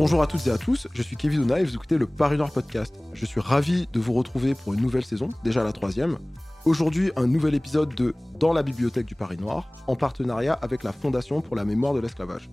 Bonjour à toutes et à tous, je suis Kevin Dona et vous écoutez le Paris Noir Podcast. Je suis ravi de vous retrouver pour une nouvelle saison, déjà la troisième. Aujourd'hui, un nouvel épisode de Dans la bibliothèque du Paris Noir, en partenariat avec la Fondation pour la mémoire de l'esclavage.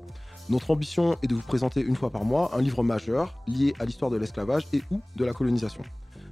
Notre ambition est de vous présenter une fois par mois un livre majeur lié à l'histoire de l'esclavage et ou de la colonisation.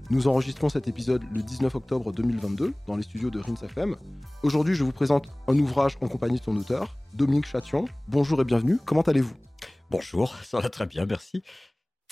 Nous enregistrons cet épisode le 19 octobre 2022 dans les studios de Rins FM. Aujourd'hui, je vous présente un ouvrage en compagnie de son auteur, Dominique Chation. Bonjour et bienvenue, comment allez-vous? Bonjour, ça va très bien, merci.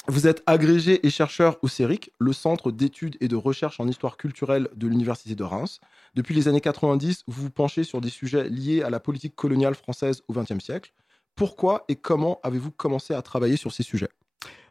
Vous êtes agrégé et chercheur au CERIC, le Centre d'études et de recherche en histoire culturelle de l'Université de Reims. Depuis les années 90, vous vous penchez sur des sujets liés à la politique coloniale française au XXe siècle. Pourquoi et comment avez-vous commencé à travailler sur ces sujets?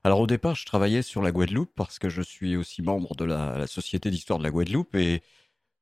Alors au départ, je travaillais sur la Guadeloupe parce que je suis aussi membre de la, Société d'histoire de la Guadeloupe et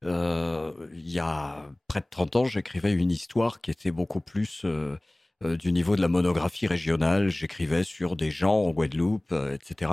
euh, il y a près de 30 ans, j'écrivais une histoire qui était beaucoup plus euh, euh, du niveau de la monographie régionale. J'écrivais sur des gens en Guadeloupe, etc.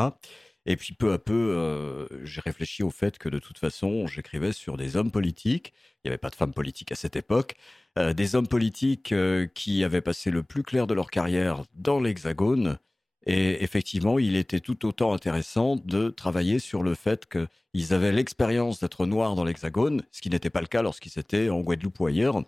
Et puis peu à peu, j'ai réfléchi au fait que de toute façon, j'écrivais sur des hommes politiques. Il n'y avait pas de femmes politiques à cette époque. des hommes politiques qui avaient passé le plus clair de leur carrière dans l'Hexagone et effectivement, il était tout autant intéressant de travailler sur le fait qu'ils avaient l'expérience d'être noirs dans l'Hexagone, ce qui n'était pas le cas lorsqu'ils étaient en Guadeloupe ou ailleurs.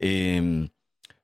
Et hum,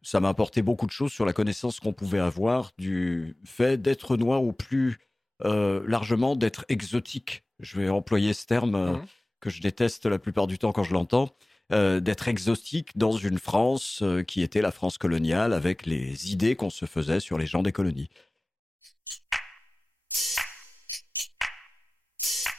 ça m'a apporté beaucoup de choses sur la connaissance qu'on pouvait avoir du fait d'être noir ou plus euh, largement d'être exotique. Je vais employer ce terme euh, mmh. que je déteste la plupart du temps quand je l'entends. Euh, d'être exotique dans une France qui était la France coloniale avec les idées qu'on se faisait sur les gens des colonies.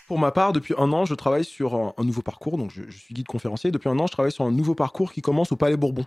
Pour ma part, depuis un an, je travaille sur un, nouveau parcours. Donc, je, suis guide conférencier. Depuis un an, je travaille sur un nouveau parcours qui commence au Palais Bourbon.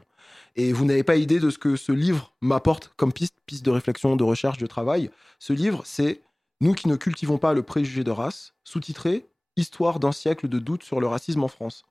Et vous n'avez pas idée de ce que ce livre m'apporte comme piste, piste de réflexion, de recherche, de travail. Ce livre, c'est Nous qui ne cultivons pas le préjugé de race, sous-titré Histoire d'un siècle de doute sur le racisme en France.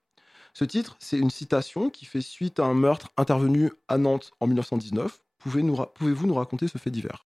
Ce titre, c'est une citation qui fait suite à un meurtre intervenu à Nantes en 1919. Pouvez-vous nous raconter ce fait divers?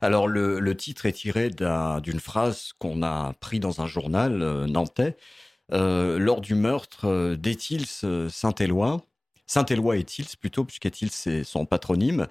Alors le, titre est tiré d'une phrase qu'on a pris dans un journal euh, nantais euh, lors du meurtre euh, d'Étils Saint-Éloi, Saint-Éloi Étils plutôt, puisqu'Étils c'est son patronyme,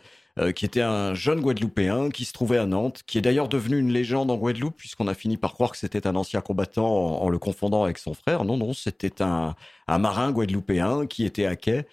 qui était un jeune Guadeloupéen qui se trouvait à Nantes, qui est d'ailleurs devenu une légende en Guadeloupe, puisqu'on a fini par croire que c'était un ancien combattant en, le confondant avec son frère. Non, non, c'était un, un marin guadeloupéen qui était à quai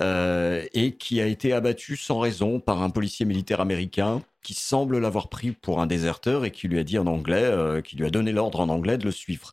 euh, et qui a été abattu sans raison par un policier militaire américain qui semble l'avoir pris pour un déserteur et qui lui a dit en anglais, euh, qui lui a donné l'ordre en anglais de le suivre.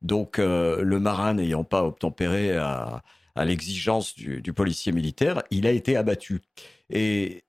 Donc euh, le marin n'ayant pas obtempéré à, l'exigence du, policier militaire, il a été abattu. Et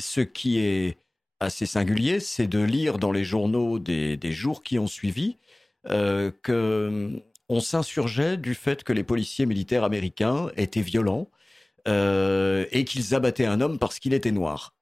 ce qui est assez singulier, c'est de lire dans les journaux des, jours qui ont suivi que on s'insurgeait du fait que les policiers militaires américains étaient violents, euh, et qu'ils abattaient un homme parce qu'il était noir.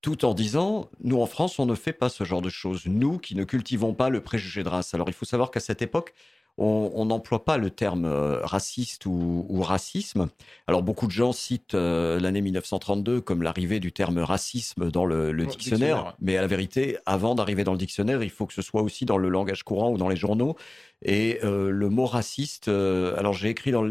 Tout en disant, nous en France, on ne fait pas ce genre de choses. Nous qui ne cultivons pas le préjugé de race. Alors il faut savoir qu'à cette époque, on n'emploie pas le terme euh, raciste ou, racisme. Alors beaucoup de gens citent euh, l'année 1932 comme l'arrivée du terme racisme dans le, dictionnaire, mais à la vérité, avant d'arriver dans le dictionnaire, il faut que ce soit aussi dans le langage courant ou dans les journaux. Et le mot raciste, alors j'ai écrit dans le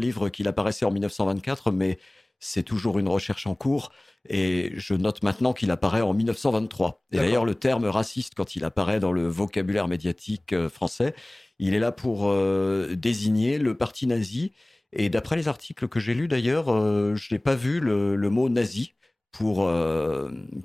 livre qu'il apparaissait en 1924, mais c'est toujours une recherche en cours. Et je note maintenant qu'il apparaît en 1923. Et d'ailleurs, le terme raciste, quand il apparaît dans le vocabulaire médiatique euh, français, il est là pour euh, désigner le parti nazi. Et d'après les articles que j'ai lus d'ailleurs, euh, je n'ai pas vu le, mot nazi pour,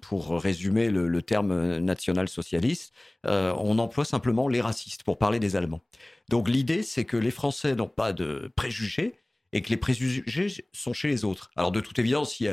pour résumer le, le terme national-socialiste. on emploie simplement les racistes pour parler des Allemands. Donc l'idée, c'est que les Français n'ont pas de préjugés, et que les préjugés sont chez les autres. Alors de toute évidence, il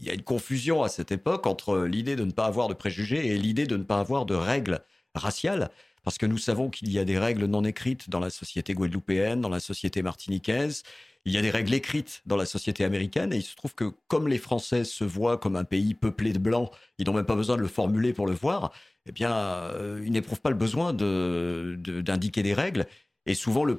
y a, une confusion à cette époque entre l'idée de ne pas avoir de préjugés et l'idée de ne pas avoir de règles raciales, parce que nous savons qu'il y a des règles non écrites dans la société guadeloupéenne, dans la société martiniquaise, il y a des règles écrites dans la société américaine, et il se trouve que comme les Français se voient comme un pays peuplé de blancs, ils n'ont même pas besoin de le formuler pour le voir, eh bien, euh, ils n'éprouvent pas le besoin d'indiquer des règles, et souvent, le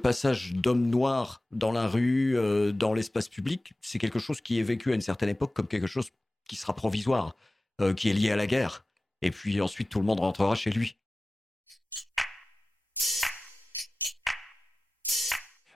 passage d'hommes noirs dans la rue, euh, dans l'espace public, c'est quelque chose qui est vécu à une certaine époque comme quelque chose qui sera provisoire, euh, qui est lié à la guerre. Et puis ensuite, tout le monde rentrera chez lui.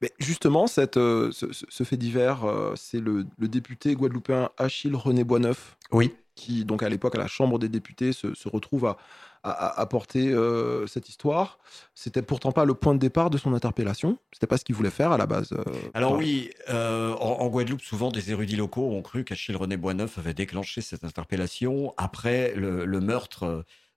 Mais justement, cette, euh, ce, fait divers, c'est le, député guadeloupéen Achille René Boisneuf oui. qui, donc à l'époque, à la Chambre des députés, se, se retrouve à, à, porter euh, cette histoire. C'était pourtant pas le point de départ de son interpellation. C'était pas ce qu'il voulait faire à la base. Euh, Alors oui, euh, en, Guadeloupe, souvent des érudits locaux ont cru qu'Achille René Boisneuf avait déclenché cette interpellation après le, meurtre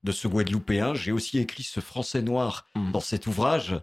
de ce Guadeloupéen. J'ai aussi écrit ce Français noir mmh. dans cet ouvrage.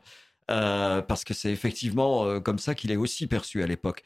parce que c'est effectivement comme ça qu'il est aussi perçu à l'époque.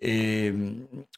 Et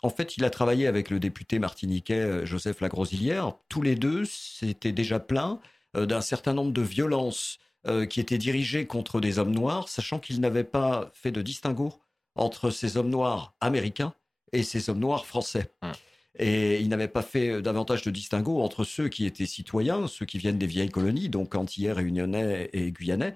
en fait, il a travaillé avec le député martiniquais Joseph Lagrosilière. Tous les deux s'étaient déjà plaints euh, d'un certain nombre de violences euh, qui étaient dirigées contre des hommes noirs, sachant qu'il n'avait pas fait de distinguo entre ces hommes noirs américains et ces hommes noirs français. Hum. Et il n'avait pas fait euh, davantage de distinguo entre ceux qui étaient citoyens, ceux qui viennent des vieilles colonies, donc antillais, réunionnais et guyanais,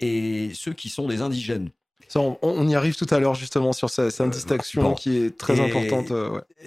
et ceux qui sont des indigènes. On, y arrive tout à l'heure justement sur cette, distinction qui est très importante.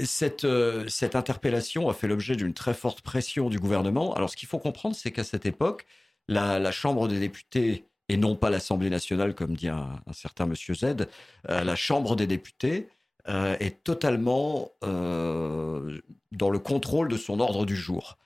cette, cette interpellation a fait l'objet d'une très forte pression du gouvernement. Alors ce qu'il faut comprendre, c'est qu'à cette époque, la, Chambre des députés, et non pas l'Assemblée nationale, comme dit un, certain monsieur Z, euh, la Chambre des députés euh, est totalement euh, dans le contrôle de son ordre du jour.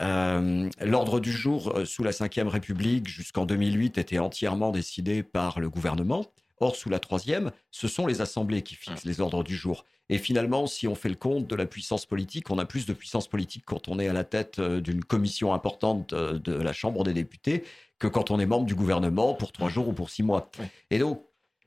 L'ordre du jour sous la Ve République jusqu'en 2008 était entièrement décidé par le gouvernement. Or, sous la troisième, ce sont les assemblées qui fixent les ordres du jour. Et finalement, si on fait le compte de la puissance politique, on a plus de puissance politique quand on est à la tête euh, d'une commission importante euh, de la Chambre des députés que quand on est membre du gouvernement pour trois jours ou pour six mois. Et donc,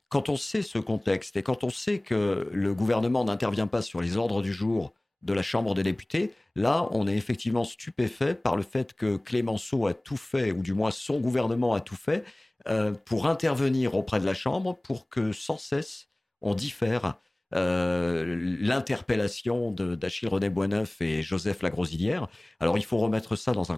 quand on sait ce contexte et quand on sait que le gouvernement n'intervient pas sur les ordres du jour de la Chambre des députés, là, on est effectivement stupéfait par le fait que Clémenceau a tout fait, ou du moins son gouvernement a tout fait, euh, pour intervenir auprès de la Chambre pour que sans cesse on diffère euh, l'interpellation d'Achille René Boisneuf et Joseph Lagrosilière. Alors il faut remettre ça dans un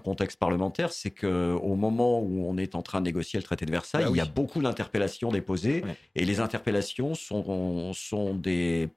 contexte parlementaire, c'est que au moment où on est en train de négocier le traité de Versailles, bah il y a beaucoup d'interpellations déposées et les interpellations sont, sont des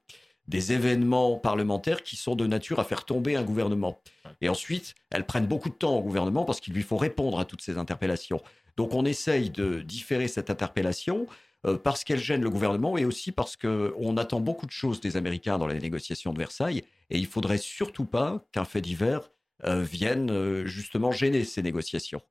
des événements parlementaires qui sont de nature à faire tomber un gouvernement. Et ensuite, elles prennent beaucoup de temps au gouvernement parce qu'il lui faut répondre à toutes ces interpellations. Donc on essaye de différer cette interpellation euh, parce qu'elle gêne le gouvernement et aussi parce qu'on attend beaucoup de choses des Américains dans les négociations de Versailles et il faudrait surtout pas qu'un fait divers euh, vienne euh, justement gêner ces négociations.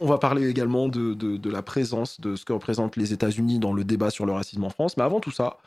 On va parler également de, la présence de ce que représentent les États-Unis dans le débat sur le racisme en France. Mais avant tout ça,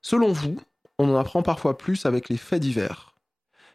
selon vous, on en apprend parfois plus avec les faits divers.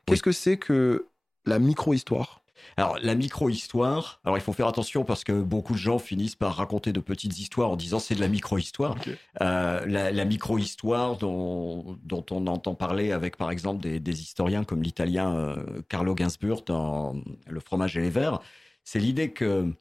Qu'est-ce que c'est que la micro-histoire? Alors, la micro-histoire, alors il faut faire attention parce que beaucoup de gens finissent par raconter de petites histoires en disant c'est de la micro-histoire. Euh, la, micro-histoire dont, on entend parler avec par exemple des, historiens comme l'italien euh, Carlo Ginzburg dans Le fromage et les vers, c'est l'idée que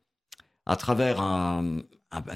à travers un,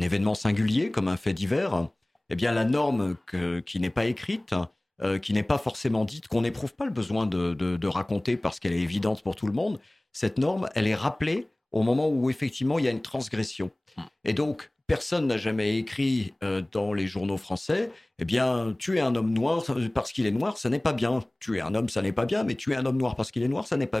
événement singulier comme un fait divers, eh bien la norme qui n'est pas écrite, euh, qui n'est pas forcément dite, qu'on n'éprouve pas le besoin de, raconter parce qu'elle est évidente pour tout le monde, cette norme, elle est rappelée au moment où effectivement il y a une transgression. Hmm. Et donc, personne n'a jamais écrit euh, dans les journaux français, eh bien, tuer un homme noir parce qu'il est noir, ça n'est pas bien. Tuer un homme, ça n'est pas bien, mais tuer un homme noir parce qu'il est noir, ça n'est pas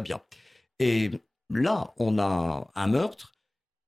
bien. Et là, on a un meurtre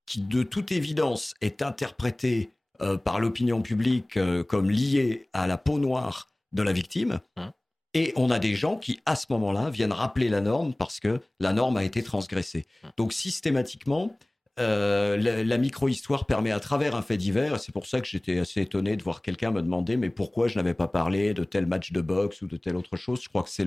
qui de toute évidence est interprété euh, par l'opinion publique euh, comme lié à la peau noire de la victime. Hein. Et on a des gens qui, à ce moment-là, viennent rappeler la norme parce que la norme a été transgressée. Hein. Donc systématiquement, euh, la, micro-histoire permet à travers un fait divers, et c'est pour ça que j'étais assez étonné de voir quelqu'un me demander mais pourquoi je n'avais pas parlé de tel match de boxe ou de telle autre chose? Je crois que c'est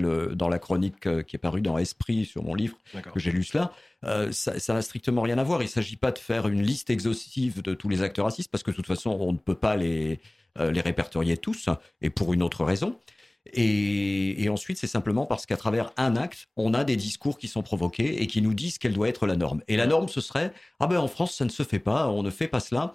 dans la chronique euh, qui est parue dans Esprit sur mon livre que j'ai lu cela. Euh, ça n'a strictement rien à voir. Il ne s'agit pas de faire une liste exhaustive de tous les acteurs racistes parce que de toute façon on ne peut pas les, les répertorier tous, et pour une autre raison. Et, ensuite, c'est simplement parce qu'à travers un acte, on a des discours qui sont provoqués et qui nous disent quelle doit être la norme. Et la norme, ce serait ah ben en France, ça ne se fait pas, on ne fait pas cela.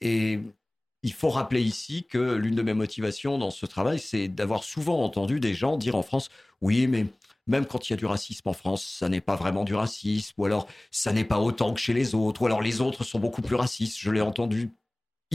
Et il faut rappeler ici que l'une de mes motivations dans ce travail, c'est d'avoir souvent entendu des gens dire en France oui, mais même quand il y a du racisme en France, ça n'est pas vraiment du racisme, ou alors ça n'est pas autant que chez les autres, ou alors les autres sont beaucoup plus racistes. Je l'ai entendu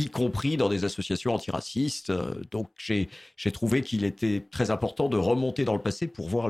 y compris dans des associations antiracistes. Euh, donc j'ai trouvé qu'il était très important de remonter dans le passé pour voir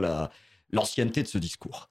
l'ancienneté de ce discours.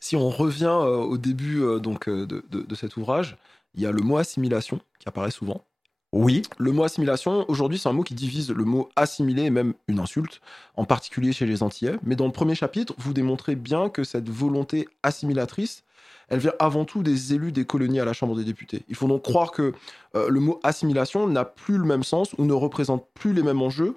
Si on revient euh, au début euh, donc, de, cet ouvrage, il y a le mot assimilation qui apparaît souvent. Oui. Le mot assimilation, aujourd'hui, c'est un mot qui divise le mot assimilé et même une insulte, en particulier chez les Antillais. Mais dans le premier chapitre, vous démontrez bien que cette volonté assimilatrice, elle vient avant tout des élus des colonies à la Chambre des députés. Il faut donc croire que euh, le mot assimilation n'a plus le même sens ou ne représente plus les mêmes enjeux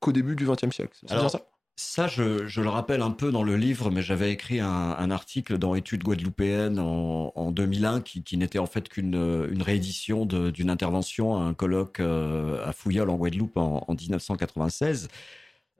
qu'au début du XXe siècle. C'est bien ça? ça, je, le rappelle un peu dans le livre, mais j'avais écrit un, article dans Études guadeloupéennes en, 2001 qui, n'était en fait qu'une une réédition d'une intervention à un colloque euh, à Fouillol en Guadeloupe en, 1996.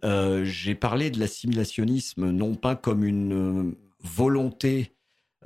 Euh, j'ai parlé de l'assimilationnisme non pas comme une volonté,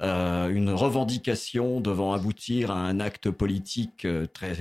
euh, une revendication devant aboutir à un acte politique très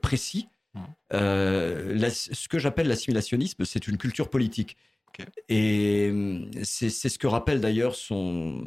précis, euh, ce que j'appelle l'assimilationnisme, c'est une culture politique. Et c'est ce que rappelle d'ailleurs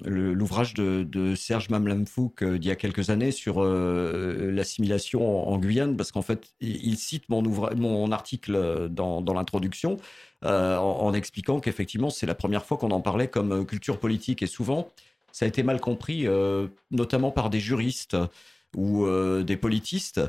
l'ouvrage de, Serge Mamlamfouk euh, d'il y a quelques années sur euh, l'assimilation en, Guyane, parce qu'en fait, il, cite mon, mon article dans, l'introduction en, expliquant qu'effectivement, c'est la première fois qu'on en parlait comme culture politique. Et souvent, ça a été mal compris, notamment par des juristes ou des politistes.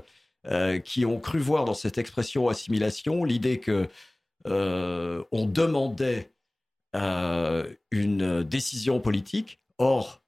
Euh, qui ont cru voir dans cette expression assimilation l'idée que euh, on demandait euh, une décision politique. Or,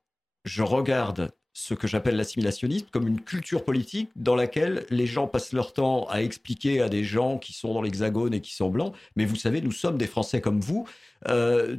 je regarde ce que j'appelle l'assimilationnisme comme une culture politique dans laquelle les gens passent leur temps à expliquer à des gens qui sont dans l'hexagone et qui sont blancs, mais vous savez, nous sommes des Français comme vous,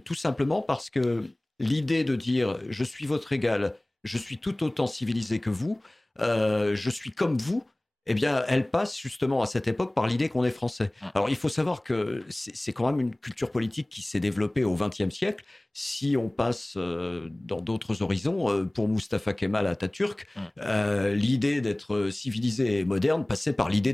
tout simplement parce que l'idée de dire je suis votre égal, je suis tout autant civilisé que vous, je suis comme vous, eh bien, elle passe justement à cette époque par l'idée qu'on est français. Ah. Alors, il faut savoir que c'est quand même une culture politique qui s'est développée au XXe siècle. Si on passe euh, dans d'autres horizons, euh, pour Mustafa Kemal Atatürk, ah. euh, l'idée d'être civilisé et moderne passait par l'idée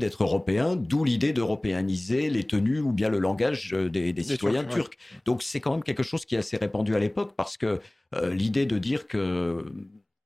d'être européen, d'où l'idée d'européaniser les tenues ou bien le langage des, citoyens turcs. Donc, c'est quand même quelque chose qui est assez répandu à l'époque parce que l'idée de dire que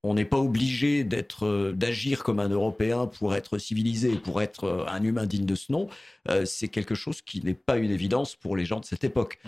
on n'est pas obligé d'être, euh, d'agir comme un Européen pour être civilisé, pour être euh, un humain digne de ce nom. Euh, c'est quelque chose qui n'est pas une évidence pour les gens de cette époque.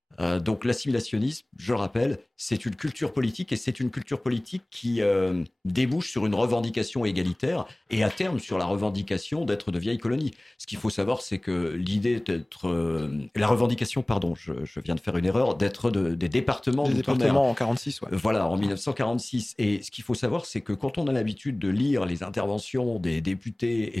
Euh, donc l'assimilationnisme, je le rappelle, c'est une culture politique et c'est une culture politique qui euh, débouche sur une revendication égalitaire et à terme sur la revendication d'être de vieilles colonies. Ce qu'il faut savoir, c'est que l'idée d'être... Euh, la revendication, pardon, je, viens de faire une erreur, d'être des départements... Des départements en 46, ouais. Voilà, en 1946. Et ce qu'il faut savoir, c'est que quand on a l'habitude de lire les interventions des députés et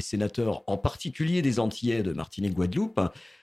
sénateurs, en particulier des Antillais de Martinique-Guadeloupe,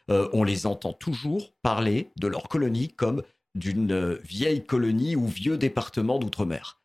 euh, on les entend toujours parler de leur colonie comme d'une euh, vieille colonie ou vieux département d'outre-mer.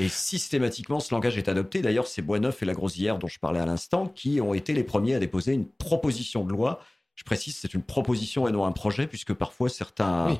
Et systématiquement, ce langage est adopté. D'ailleurs, c'est Boisneuf et la Grosillère, dont je parlais à l'instant, qui ont été les premiers à déposer une proposition de loi. Je précise, c'est une proposition et non un projet, puisque parfois certains. Oui.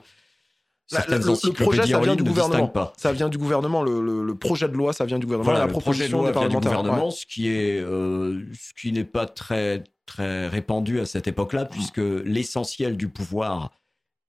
le, projet, ça vient du gouvernement. Ça vient du gouvernement. Le, projet de loi, ça vient du gouvernement. la proposition vient du gouvernement, ce qui est, euh, ce qui n'est pas très très répandu à cette époque-là, puisque l'essentiel du pouvoir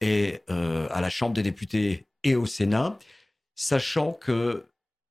est euh, à la Chambre des députés et au Sénat, sachant que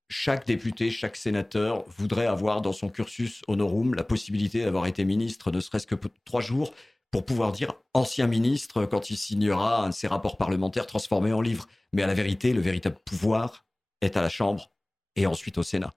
chaque député, chaque sénateur voudrait avoir dans son cursus honorum la possibilité d'avoir été ministre ne serait-ce que trois jours pour pouvoir dire ancien ministre quand il signera un de ses rapports parlementaires transformés en livre. Mais à la vérité, le véritable pouvoir est à la Chambre et ensuite au Sénat.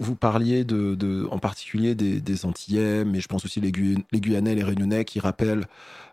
Vous parliez de, en particulier des, Antillais, mais je pense aussi les, Guyanais, les Réunionnais qui rappellent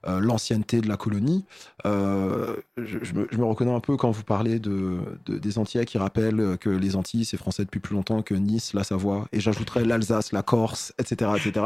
euh, l'ancienneté de la colonie. Euh, je, me, reconnais un peu quand vous parlez de, des Antillais qui rappellent que les Antilles, c'est français depuis plus longtemps que Nice, la Savoie, et j'ajouterais l'Alsace, la Corse, etc., etc.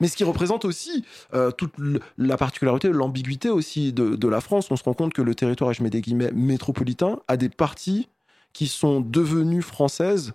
Mais ce qui représente aussi euh, toute la particularité, l'ambiguïté aussi de, de la France. On se rend compte que le territoire, et je mets des guillemets, métropolitain, a des parties qui sont devenues françaises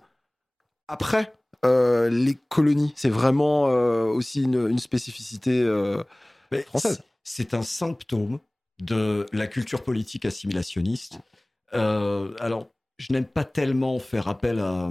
après euh, les colonies. C'est vraiment euh, aussi une, spécificité euh, française. C'est un symptôme de la culture politique assimilationniste. alors, je n'aime pas tellement faire appel à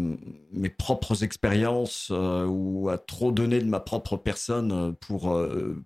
mes propres expériences ou à trop donner de ma propre personne pour,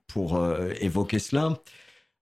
pour évoquer cela.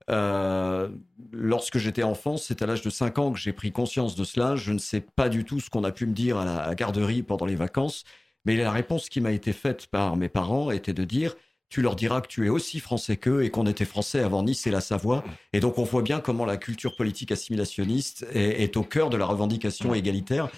Lorsque j'étais enfant, c'est à l'âge de 5 ans que j'ai pris conscience de cela. Je ne sais pas du tout ce qu'on a pu me dire à la garderie pendant les vacances. Mais la réponse qui m'a été faite par mes parents était de dire tu leur diras que tu es aussi français qu'eux et qu'on était français avant Nice et la Savoie. Et donc on voit bien comment la culture politique assimilationniste est, au cœur de la revendication égalitaire.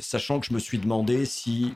sachant que je me suis demandé si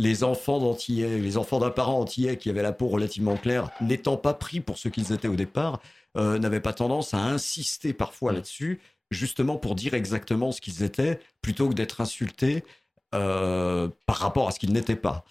les enfants d'Antillais, les enfants d'un parent antillais qui avait la peau relativement claire, n'étant pas pris pour ce qu'ils étaient au départ, n'avaient pas tendance à insister parfois là-dessus, justement pour dire exactement ce qu'ils étaient, plutôt que d'être insultés par rapport à ce qu'ils n'étaient pas.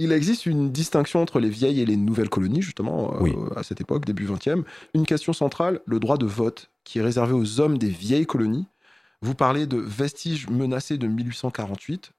Il existe une distinction entre les vieilles et les nouvelles colonies, justement, euh, à cette époque, début 20e. Une question centrale, le droit de vote, qui est réservé aux hommes des vieilles colonies. Vous parlez de vestiges menacés de 1848.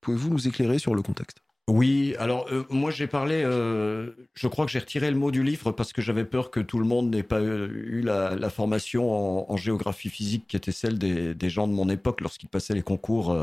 Pouvez-vous nous éclairer sur le contexte? Oui, alors euh, moi j'ai parlé, euh, je crois que j'ai retiré le mot du livre parce que j'avais peur que tout le monde n'ait pas eu la, formation en, géographie physique qui était celle des, des gens de mon époque lorsqu'ils passaient les concours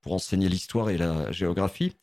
pour enseigner l'histoire et la géographie.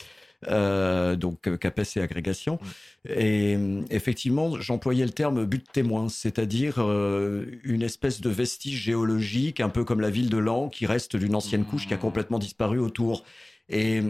Euh, donc euh, CAPES et agrégation. Et euh, effectivement, j'employais le terme but témoin, c'est-à-dire une espèce de vestige géologique, un peu comme la ville de Lan, qui reste d'une ancienne couche qui a complètement disparu autour. Et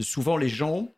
souvent, les gens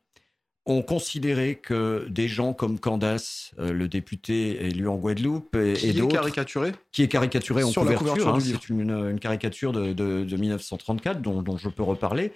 ont considéré que des gens comme Candace, le député élu en Guadeloupe, et, qui est caricaturé, qui est caricaturé en couverture, hein, c'est une, caricature de, de 1934 dont, dont, je peux reparler,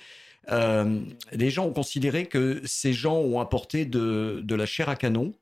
euh, les gens ont considéré que ces gens ont apporté de, la chair à canon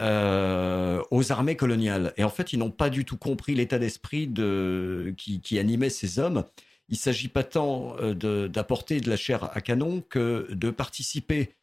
euh, aux armées coloniales. Et en fait, ils n'ont pas du tout compris l'état d'esprit de, qui, animait ces hommes. Il ne s'agit pas tant euh, d'apporter de, la chair à canon que de participer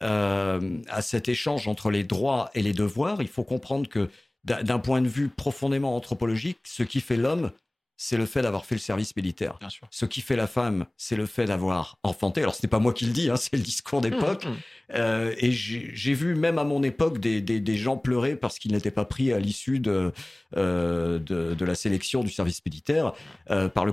à cet échange entre les droits et les devoirs. Il faut comprendre que d'un point de vue profondément anthropologique, ce qui fait l'homme, c'est le fait d'avoir fait le service militaire. Ce qui fait la femme, c'est le fait d'avoir enfanté. Alors, ce n'est pas moi qui le dis, hein, c'est le discours mmh, d'époque. Mmh. Euh, et j'ai vu même à mon époque des, gens pleurer parce qu'ils n'étaient pas pris à l'issue de, euh, de, la sélection du service militaire euh, par le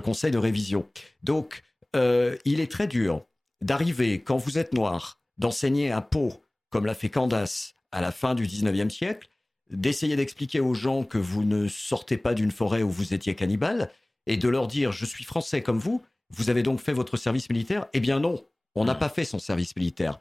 conseil de révision. Donc, il est très dur d'arriver, quand vous êtes noir, d'enseigner à Pau, comme l'a fait Candace à la fin du 19e siècle, d'essayer d'expliquer aux gens que vous ne sortez pas d'une forêt où vous étiez cannibale et de leur dire je suis français comme vous, vous avez donc fait votre service militaire? Eh bien non, on n'a hmm. pas fait son service militaire.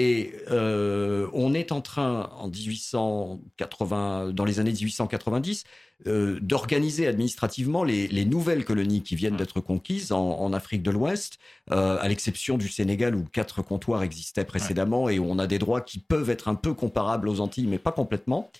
Et euh, on est en train, en 1880, dans les années 1890, euh, d'organiser administrativement les, nouvelles colonies qui viennent hmm. d'être conquises en, Afrique de l'Ouest, euh, à l'exception du Sénégal où quatre comptoirs existaient précédemment et où on a des droits qui peuvent être un peu comparables aux Antilles, mais pas complètement.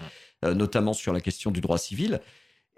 Notamment sur la question du droit civil.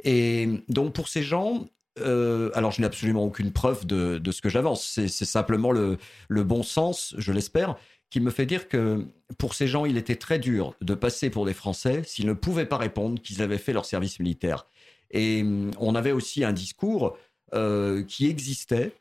Et donc pour ces gens, euh, alors je n'ai absolument aucune preuve de, ce que j'avance, c'est simplement le, bon sens, je l'espère, qui me fait dire que pour ces gens, il était très dur de passer pour des Français s'ils ne pouvaient pas répondre qu'ils avaient fait leur service militaire. Et hum, on avait aussi un discours euh, qui existait,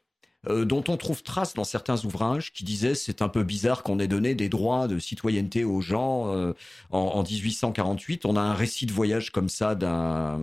euh, dont on trouve trace dans certains ouvrages qui disaient c'est un peu bizarre qu'on ait donné des droits de citoyenneté aux gens euh, en, 1848. On a un récit de voyage comme ça d'un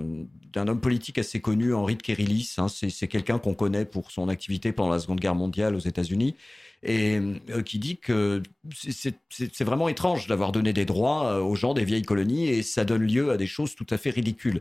homme politique assez connu, Henri de Kérillis. Hein. c'est quelqu'un qu'on connaît pour son activité pendant la Seconde Guerre mondiale aux États-Unis et euh, qui dit que c'est vraiment étrange d'avoir donné des droits aux gens des vieilles colonies et ça donne lieu à des choses tout à fait ridicules.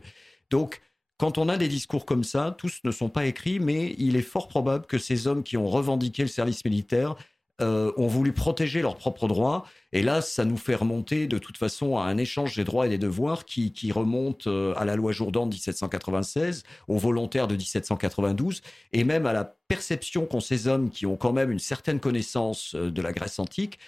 Donc, quand on a des discours comme ça, tous ne sont pas écrits, mais il est fort probable que ces hommes qui ont revendiqué le service militaire euh, ont voulu protéger leurs propres droits. Et là, ça nous fait remonter de toute façon à un échange des droits et des devoirs qui, remonte euh, à la loi Jourdan de 1796, aux volontaires de 1792, et même à la perception qu'ont ces hommes qui ont quand même une certaine connaissance euh, de la Grèce antique,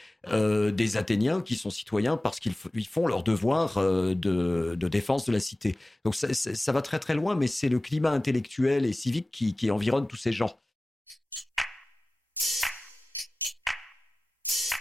des Athéniens qui sont citoyens parce qu'ils font leur devoir de, défense de la cité. Donc ça, va très très loin, mais c'est le climat intellectuel et civique qui environne tous ces gens.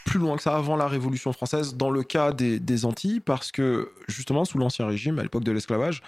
Plus loin que ça avant la Révolution française dans le cas des, Antilles, parce que justement, sous l'Ancien Régime, à l'époque de l'esclavage,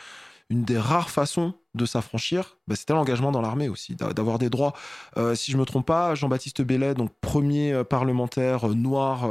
une des rares façons de s'affranchir, bah, c'était l'engagement dans l'armée aussi, d'avoir des droits. Euh, si je me trompe pas, Jean-Baptiste Bellet, donc premier euh, parlementaire euh, noir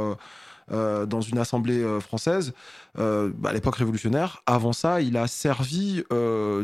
euh, dans une assemblée euh, française euh, bah, à l'époque révolutionnaire. Avant ça, il a servi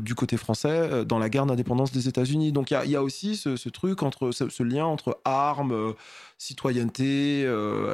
du côté français dans la guerre d'indépendance des États-Unis. Donc il y, a aussi ce, truc entre ce, lien entre armes, citoyenneté,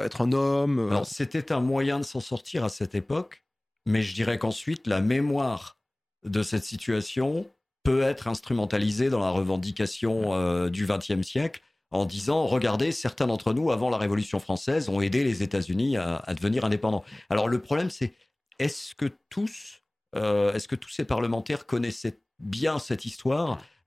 être un homme. Alors c'était un moyen de s'en sortir à cette époque, mais je dirais qu'ensuite la mémoire de cette situation peut être instrumentalisée dans la revendication du XXe siècle en disant regardez, certains d'entre nous, avant la Révolution française, ont aidé les États-Unis à, devenir indépendants. Alors le problème, c'est est-ce que tous, euh, est-ce que tous ces parlementaires connaissaient bien cette histoire?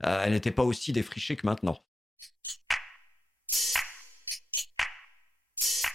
Elle n'était pas aussi défrichée que maintenant.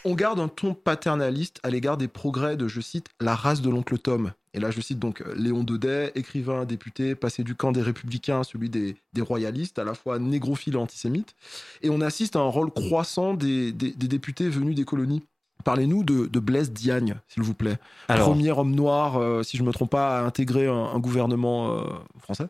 On garde un ton paternaliste à l'égard des progrès de, je cite, la race de l'oncle Tom. Et là, je cite donc euh, Léon Daudet, écrivain, député, passé du camp des républicains à celui des, royalistes, à la fois négrophile et antisémite. Et on assiste à un rôle croissant des, députés venus des colonies. Parlez-nous de, Blaise Diagne, s'il vous plaît. Premier homme noir, euh, si je ne me trompe pas, à intégrer un, gouvernement euh, français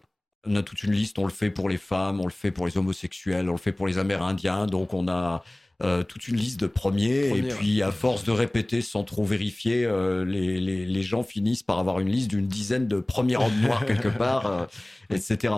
on a toute une liste, on le fait pour les femmes, on le fait pour les homosexuels, on le fait pour les Amérindiens. Donc on a euh, toute une liste de premiers. et puis, à force de répéter sans trop vérifier, euh, les, les, les, gens finissent par avoir une liste d'une dizaine de premiers hommes noirs quelque part, euh, etc.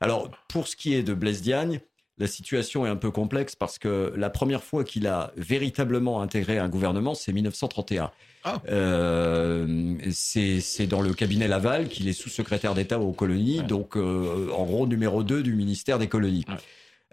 Alors, pour ce qui est de Blaise Diagne, la situation est un peu complexe parce que la première fois qu'il a véritablement intégré un gouvernement, c'est 1931. Ah. Euh, c'est dans le cabinet Laval qu'il est sous-secrétaire d'État aux colonies, donc en gros numéro 2 du ministère des colonies.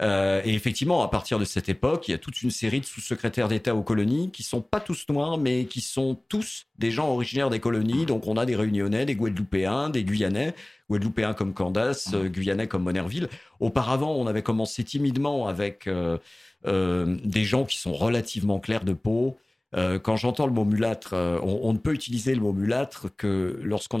Euh, et effectivement, à partir de cette époque, il y a toute une série de sous-secrétaires d'État aux colonies qui sont pas tous noirs, mais qui sont tous des gens originaires des colonies. Donc, on a des Réunionnais, des Guadeloupéens, des Guyanais, Guadeloupéens comme Candace, euh, Guyanais comme Monerville. Auparavant, on avait commencé timidement avec euh, des gens qui sont relativement clairs de peau. quand j'entends le mot mulâtre, on, on, ne peut utiliser le mot mulâtre que lorsqu'on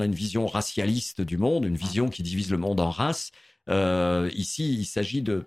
a une vision racialiste du monde, une vision qui divise le monde en races. ici, il s'agit de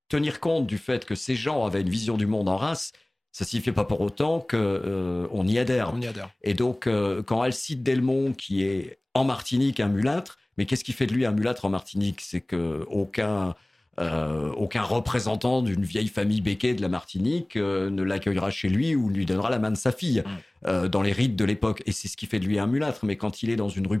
tenir compte du fait que ces gens avaient une vision du monde en race, ça signifie pas pour autant qu'on euh, on y adhère. On y adhère. Et donc, euh, quand Alcide Delmont, qui est en Martinique un mulâtre, mais qu'est-ce qui fait de lui un mulâtre en Martinique? C'est que aucun, euh, aucun représentant d'une vieille famille béquée de la Martinique ne l'accueillera chez lui ou lui donnera la main de sa fille mm. dans les rites de l'époque. Et c'est ce qui fait de lui un mulâtre. Mais quand il est dans une rue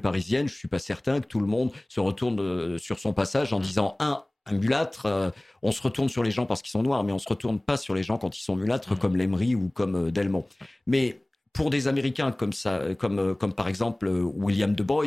parisienne, je suis pas certain que tout le monde se retourne sur son passage en mm. disant un un mulâtre, euh, on se retourne sur les gens parce qu'ils sont noirs, mais on se retourne pas sur les gens quand ils sont mulâtres, comme Lemery ou comme euh, Delmont. Mais pour des Américains comme ça, euh, comme, comme par exemple William Du Bois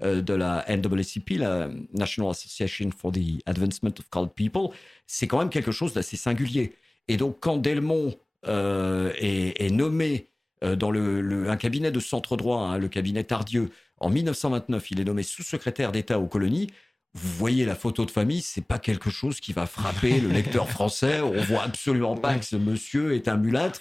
de la NAACP, la National Association for the Advancement of Colored People, c'est quand même quelque chose d'assez singulier. Et donc quand Delmont est, nommé dans le, un cabinet de centre droit, hein, le cabinet Tardieu, en 1929, il est nommé sous-secrétaire d'État aux colonies vous voyez la photo de famille, c'est pas quelque chose qui va frapper le lecteur français. On voit absolument pas que ce monsieur est un mulâtre.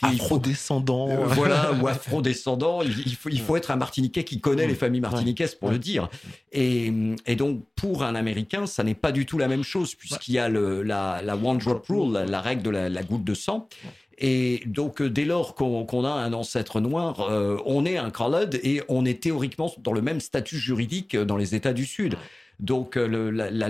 Afro-descendant. Euh, voilà, ou afro-descendant. Il, faut, il faut être un Martiniquais qui connaît les familles martiniquaises pour le dire. Et, et, donc, pour un Américain, ça n'est pas du tout la même chose, puisqu'il y a le, la, la one drop rule, la, règle de la, goutte de sang. Et donc, dès lors qu'on a un ancêtre noir, euh, on est un colored et on est théoriquement dans le même statut juridique dans les États du Sud. Donc euh, la,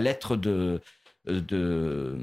lettre de euh,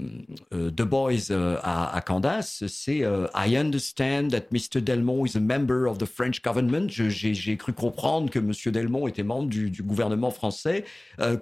de Boys euh, à, Candace, c'est I understand that Mr. Delmont is a member of the French government. J'ai cru comprendre que Monsieur Delmont était membre du, gouvernement français.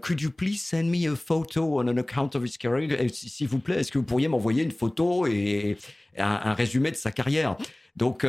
could you please send me a photo on an account of his career? S'il vous plaît, est-ce que vous pourriez m'envoyer une photo et, un, résumé de sa carrière? Donc,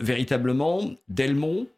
véritablement, Delmont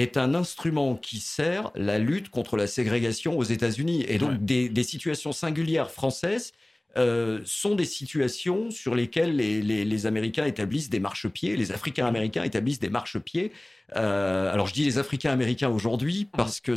est un instrument qui sert la lutte contre la ségrégation aux États-Unis. Et donc, des, situations singulières françaises euh, sont des situations sur lesquelles les, Américains établissent des marchepieds, les Africains américains établissent des marchepieds. Euh, alors, je dis les Africains américains aujourd'hui parce que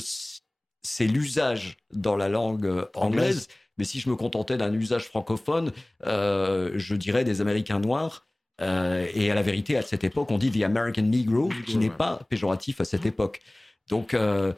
c'est l'usage dans la langue anglaise. Mais si je me contentais d'un usage francophone, euh, je dirais des Américains noirs euh, et à la vérité, à cette époque, on dit The American Negro, qui n'est pas péjoratif à cette époque. Donc, euh,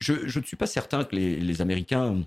je, ne suis pas certain que les, Américains,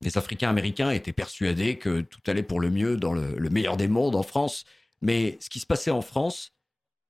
les Africains américains étaient persuadés que tout allait pour le mieux dans le, meilleur des mondes en France. Mais ce qui se passait en France,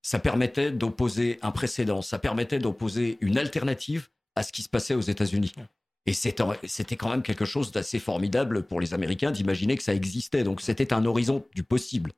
ça permettait d'opposer un précédent, ça permettait d'opposer une alternative à ce qui se passait aux États-Unis. Et c'était quand même quelque chose d'assez formidable pour les Américains d'imaginer que ça existait. Donc c'était un horizon du possible.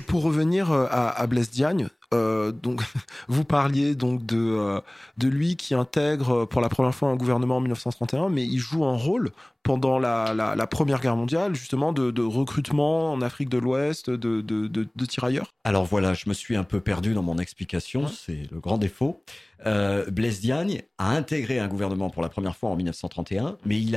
Pour revenir euh, à, à Blaise Diagne, euh, donc vous parliez donc de euh, de lui qui intègre pour la première fois un gouvernement en 1931, mais il joue un rôle pendant la, la, Première Guerre mondiale, justement de, recrutement en Afrique de l'Ouest de, de, de, tirailleurs? Alors voilà, je me suis un peu perdu dans mon explication, c'est le grand défaut. Blaise Diagne a intégré un gouvernement pour la première fois en 1931, mais il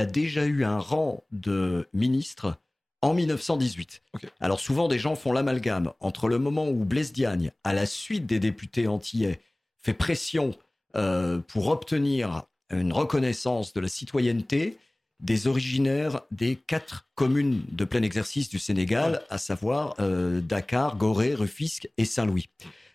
a déjà eu un rang de ministre en 1918. Alors souvent, des gens font l'amalgame entre le moment où Blaise Diagne, à la suite des députés antillais, fait pression euh, pour obtenir une reconnaissance de la citoyenneté des originaires des quatre communes de plein exercice du Sénégal, à savoir euh, Dakar, Gorée, Rufisque et Saint-Louis.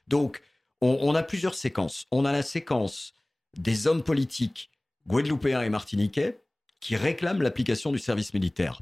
Donc, on, a plusieurs séquences. On a la séquence des hommes politiques guadeloupéens et martiniquais qui réclament l'application du service militaire.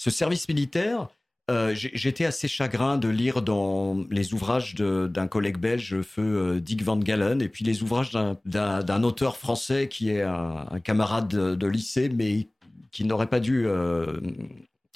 Ce service militaire, euh, j'étais assez chagrin de lire dans les ouvrages d'un collègue belge, feu euh, Dick Van Galen, et puis les ouvrages d'un auteur français qui est un, camarade de, lycée, mais qui n'aurait pas dû euh,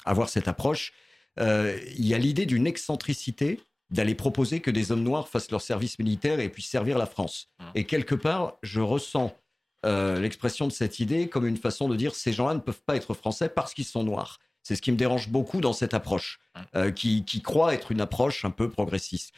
avoir cette approche. Il y a l'idée d'une excentricité d'aller proposer que des hommes noirs fassent leur service militaire et puissent servir la France. Mmh. Et quelque part, je ressens l'expression de cette idée comme une façon de dire ces gens-là ne peuvent pas être français parce qu'ils sont noirs. C'est ce qui me dérange beaucoup dans cette approche, euh, qui, croit être une approche un peu progressiste.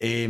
Et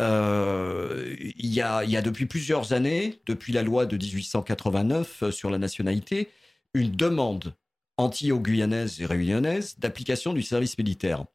euh, il y, a, depuis plusieurs années, depuis la loi de 1889 euh, sur la nationalité, une demande anti-guyanaise et réunionnaise d'application du service militaire.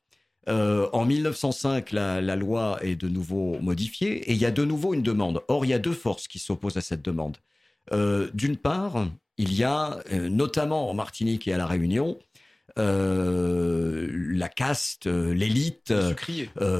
en 1905, la, la, loi est de nouveau modifiée et il y a de nouveau une demande. Or, il y a deux forces qui s'opposent à cette demande. D'une part, il y a, euh, notamment en Martinique et à La Réunion, euh, la caste, euh, l'élite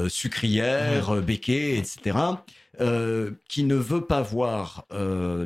sucrière, mmh. etc., qui ne veut pas voir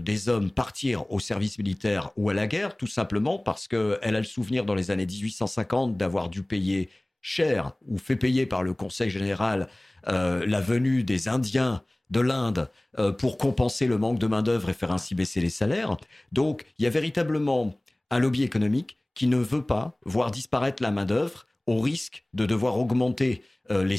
des hommes partir au service militaire ou à la guerre, tout simplement parce qu'elle a le souvenir dans les années 1850 d'avoir dû payer cher ou fait payer par le Conseil général la venue des Indiens de l'Inde euh, pour compenser le manque de main-d'œuvre et faire ainsi baisser les salaires. Donc, il y a véritablement un lobby économique qui ne veut pas voir disparaître la main-d'œuvre au risque de devoir augmenter euh, les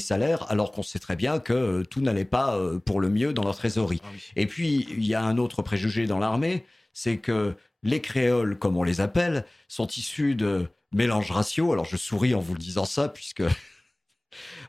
salaires, alors qu'on sait très bien que euh, tout n'allait pas pour le mieux dans leur trésorerie. Ah et puis, il y a un autre préjugé dans l'armée, c'est que les créoles, comme on les appelle, sont issus de mélange ratio. Alors, je souris en vous le disant ça, puisque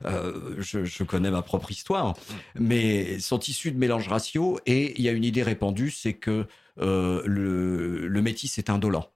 euh, je, connais ma propre histoire, mais sont issus de mélange ratio et il y a une idée répandue, c'est que euh, le, le, métis est indolent.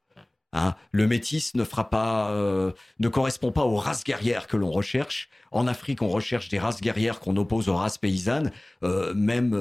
Hein. le métis ne fera pas, euh, ne correspond pas aux races guerrières que l'on recherche. En Afrique, on recherche des races guerrières qu'on oppose aux races paysannes. même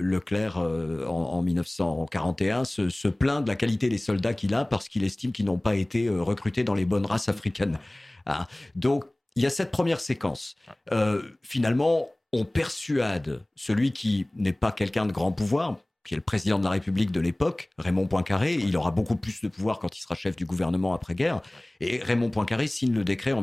Leclerc, en, 1941, se, plaint de la qualité des soldats qu'il a parce qu'il estime qu'ils n'ont pas été recrutés dans les bonnes races africaines. Hein. Donc, il y a cette première séquence. Euh, finalement, on persuade celui qui n'est pas quelqu'un de grand pouvoir, qui est le président de la République de l'époque, Raymond Poincaré. Il aura beaucoup plus de pouvoir quand il sera chef du gouvernement après-guerre. Et Raymond Poincaré signe le décret en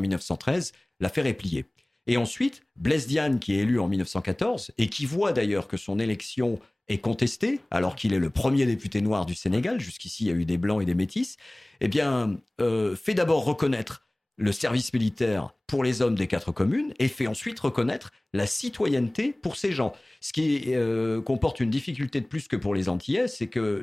1913. L'affaire est pliée. Et ensuite, Blaise Diagne, qui est élu en 1914 et qui voit d'ailleurs que son élection est contestée, alors qu'il est le premier député noir du Sénégal, jusqu'ici il y a eu des blancs et des métis, eh bien, euh, fait d'abord reconnaître le service militaire pour les hommes des quatre communes et fait ensuite reconnaître la citoyenneté pour ces gens. Ce qui euh, comporte une difficulté de plus que pour les Antillais, c'est que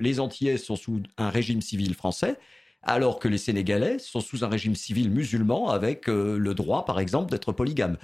les Antillais sont sous un régime civil français, alors que les Sénégalais sont sous un régime civil musulman avec euh, le droit, par exemple, d'être polygame,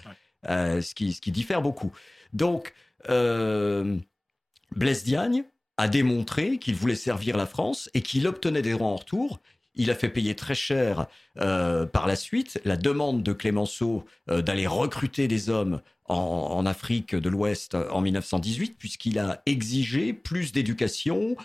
euh, ce, qui, ce, qui, diffère beaucoup. Donc, Blaise Diagne a démontré qu'il voulait servir la France et qu'il obtenait des droits en retour il a fait payer très cher euh, par la suite la demande de Clémenceau euh, d'aller recruter des hommes en, Afrique de l'Ouest euh, en 1918, puisqu'il a exigé plus d'éducation,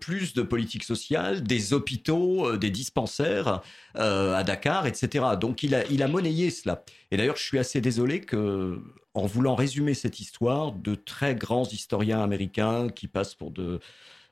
plus de politique sociale, des hôpitaux, des dispensaires à Dakar, etc. Donc il a, il a monnayé cela. Et d'ailleurs, je suis assez désolé que, en voulant résumer cette histoire, de très grands historiens américains qui passent pour de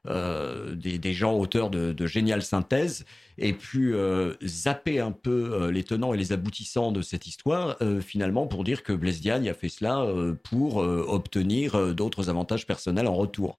euh, des, gens auteurs de, géniales synthèses et puis euh, zapper un peu euh, les tenants et les aboutissants de cette histoire, finalement, pour dire que Blaise Diagne a fait cela pour obtenir d'autres avantages personnels en retour.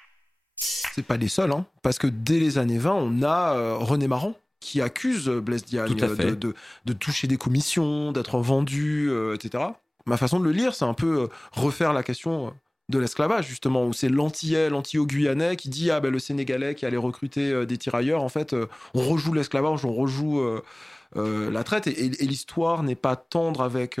C'est pas les seuls, hein, parce que dès les années 20, on a René Marant qui accuse Blaise Diagne de, de, toucher des commissions, d'être vendu, etc. Ma façon de le lire, c'est un peu refaire la question de l'esclavage, justement, où c'est l'antillais, l'antillo-guyanais qui dit Ah ben le Sénégalais qui allait recruter euh, des tirailleurs, en fait, euh, on rejoue l'esclavage, on rejoue euh, la traite. Et, l'histoire n'est pas tendre avec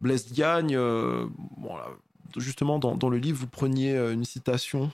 Blaise Diagne. justement, dans, le livre, vous preniez une citation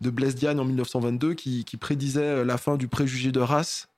de Blaise Diagne en 1922 qui, prédisait la fin du préjugé de race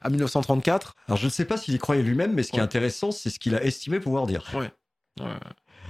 à 1934. Alors je ne sais pas s'il y croyait lui-même, mais ce qui est intéressant, c'est ce qu'il a estimé pouvoir dire. Ouais.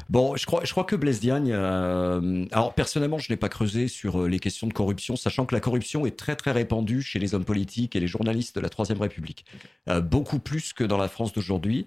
Bon, je crois, que Blaise Diagne. euh, alors, personnellement, je n'ai pas creusé sur euh, les questions de corruption, sachant que la corruption est très, très répandue chez les hommes politiques et les journalistes de la Troisième République. Euh, beaucoup plus que dans la France d'aujourd'hui.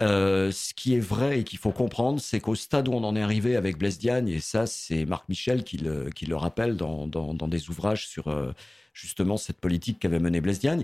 Ce qui est vrai et qu'il faut comprendre, c'est qu'au stade où on en est arrivé avec Blaise Diagne, et ça, c'est Marc Michel qui le, rappelle dans, des ouvrages sur justement cette politique qu'avait menée Blaise Diagne,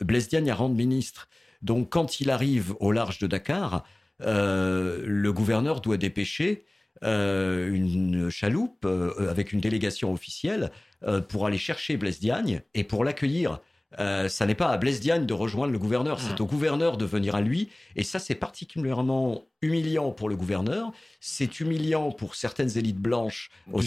Blaise Diagne a rendu ministre. Donc, quand il arrive au large de Dakar, le gouverneur doit dépêcher euh, une chaloupe euh, avec une délégation officielle euh, pour aller chercher Blaise Diagne et pour l'accueillir. Euh, ça n'est pas à Blaise Diagne de rejoindre le gouverneur, c'est au gouverneur de venir à lui. Et ça, c'est particulièrement humiliant pour le gouverneur. C'est humiliant pour certaines élites blanches au Du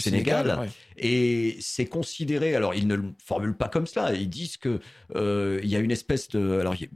Sénégal. ouais. Et c'est considéré, alors ils ne le formulent pas comme cela, ils disent que euh, il y a une espèce de, alors il y a-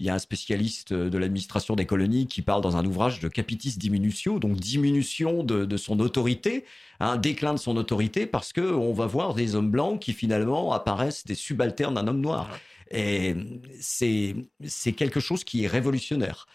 il y a un spécialiste de l'administration des colonies qui parle dans un ouvrage de capitis diminutio, donc diminution de, de son autorité, un déclin de son autorité, parce que on va voir des hommes blancs qui finalement apparaissent des subalternes d'un homme noir. Et c'est c'est quelque chose qui est révolutionnaire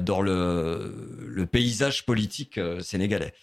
dans le, le paysage politique euh, sénégalais.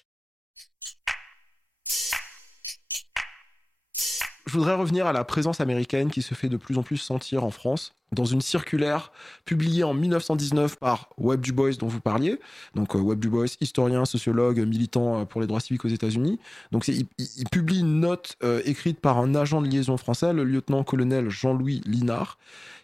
Je voudrais revenir à la présence américaine qui se fait de plus en plus sentir en France. Dans une circulaire publiée en 1919 par Webb Du Bois dont vous parliez, donc euh, Webb Du Bois, historien, sociologue, militant euh, pour les droits civiques aux États-Unis. Donc il, publie une note euh, écrite par un agent de liaison français, le lieutenant-colonel Jean-Louis Linard,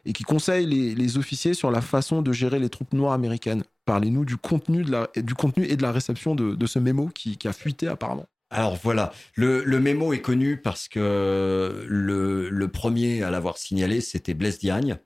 et qui conseille les, officiers sur la façon de gérer les troupes noires américaines. Parlez-nous du contenu, du contenu et de la réception de, ce mémo qui a fuité apparemment. Alors voilà, le, le mémo est connu parce que le, le premier à l'avoir signalé, c'était Blaise Diagne.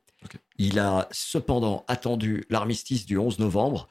Il a cependant attendu l'armistice du 11 novembre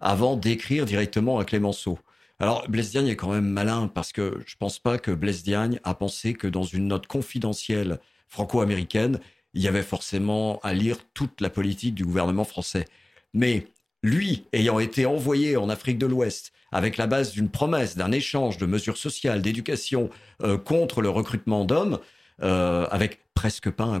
avant d'écrire directement à Clémenceau. Alors Blaise Diagne est quand même malin parce que je pense pas que Blaise Diagne a pensé que dans une note confidentielle franco-américaine, il y avait forcément à lire toute la politique du gouvernement français. Mais lui, ayant été envoyé en Afrique de l'Ouest avec la base d'une promesse d'un échange de mesures sociales, d'éducation euh, contre le recrutement d'hommes, euh, avec presque pas un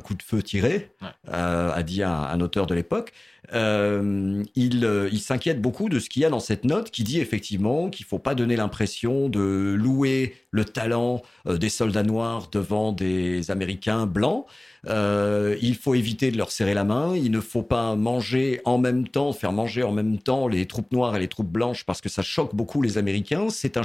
coup de feu tiré, Ouais. euh, a dit un, un auteur de l'époque, euh, il, euh, il s'inquiète beaucoup de ce qu'il y a dans cette note qui dit effectivement qu'il faut pas donner l'impression de louer le talent des soldats noirs devant des Américains blancs. Il faut éviter de leur serrer la main. Il ne faut pas manger en même temps, faire manger en même temps les troupes noires et les troupes blanches parce que ça choque beaucoup les Américains. C'est un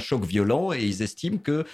choc violent et ils estiment que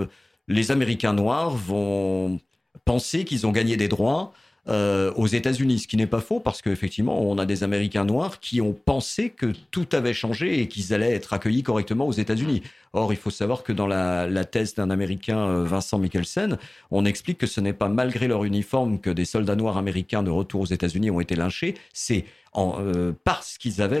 les Américains noirs vont penser qu'ils ont gagné des droits euh, aux États-Unis, ce qui n'est pas faux parce qu'effectivement, on a des Américains noirs qui ont pensé que tout avait changé et qu'ils allaient être accueillis correctement aux États-Unis. Or, il faut savoir que dans la, thèse d'un Américain, euh, Vincent Mikkelsen, on explique que ce n'est pas malgré leur uniforme que des soldats noirs américains de retour aux États-Unis ont été lynchés, c'est euh, parce qu'ils avaient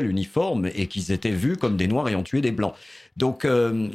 l'uniforme et qu'ils étaient vus comme des noirs ayant tué des blancs. Donc,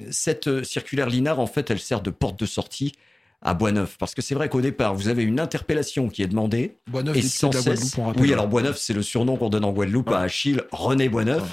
cette circulaire Linard, en fait, elle sert de porte de sortie à Boisneuf. Parce que c'est vrai qu'au départ, vous avez une interpellation qui est demandée Boisneuf, et sans cesse. Oui, alors Boisneuf, c'est le surnom qu'on donne en Guadeloupe Ouais. à Achille, René Boisneuf. Ouais.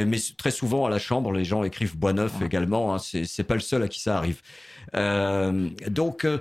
Et- mais très souvent à la chambre, les gens écrivent Boisneuf Ouais. également. hein. c'est pas le seul à qui ça arrive. Euh, donc. euh,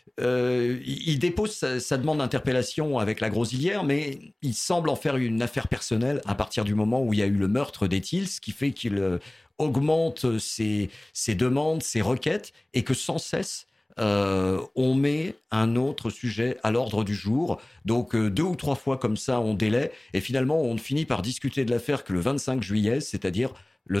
euh, il dépose sa, sa demande d'interpellation avec la Grosilière, mais il semble en faire une affaire personnelle à partir du moment où il y a eu le meurtre d'Ethil, ce qui fait qu'il augmente ses, ses demandes, ses requêtes, et que sans cesse, euh, on met un autre sujet à l'ordre du jour. Donc euh, deux ou trois fois comme ça, on délaie, et finalement, on finit par discuter de l'affaire que le 25 juillet, c'est-à-dire le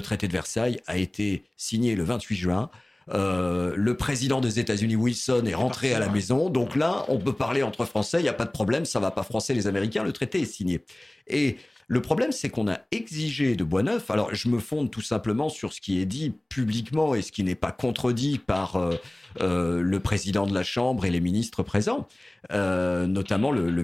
traité de Versailles a été signé le 28 juin. Euh, le président des États-Unis Wilson est rentré à la maison, donc là, on peut parler entre Français, il n'y a pas de problème, ça va pas froisser les Américains, le traité est signé. Et le problème, c'est qu'on a exigé de Boisneuf, alors je me fonde tout simplement sur ce qui est dit publiquement et ce qui n'est pas contredit par euh, euh, le président de la Chambre et les ministres présents, euh, notamment le, le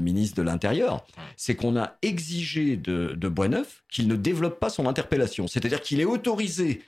ministre de l'Intérieur, c'est qu'on a exigé de, de Boisneuf qu'il ne développe pas son interpellation, c'est-à-dire qu'il est autorisé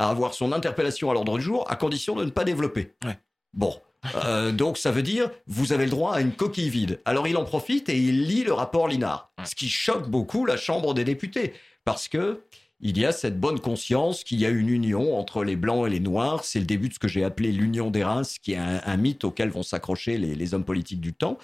à avoir son interpellation à l'ordre du jour à condition de ne pas développer. Ouais. Bon. Euh, donc ça veut dire vous avez le droit à une coquille vide. Alors il en profite et il lit le rapport Linard, ce qui choque beaucoup la Chambre des députés parce que il y a cette bonne conscience qu'il y a une union entre les blancs et les noirs. C'est le début de ce que j'ai appelé l'union des races, qui est un, mythe auquel vont s'accrocher les, hommes politiques du temps.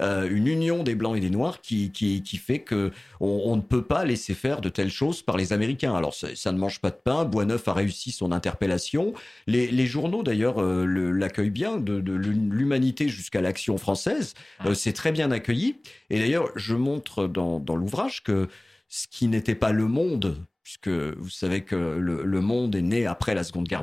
Euh, une union des blancs et des noirs qui, qui, fait que on, ne peut pas laisser faire de telles choses par les Américains. Alors ça, ne mange pas de pain. Boisneuf a réussi son interpellation. Les, journaux d'ailleurs euh, l'accueillent bien, de, l'humanité jusqu'à l'action française. Euh, c'est très bien accueilli. Et d'ailleurs, je montre dans, dans l'ouvrage que ce qui n'était pas le monde puisque vous savez que le, Monde est né après la Seconde Guerre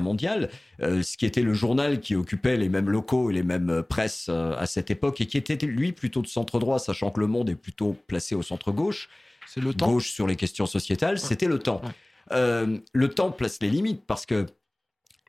mondiale, euh, ce qui était le journal qui occupait les mêmes locaux et les mêmes euh, presses euh, à cette époque, et qui était lui plutôt de centre droit, sachant que le Monde est plutôt placé au centre gauche. C'est le temps. Gauche sur les questions sociétales, c'était le temps. le temps place les limites parce que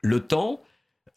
le temps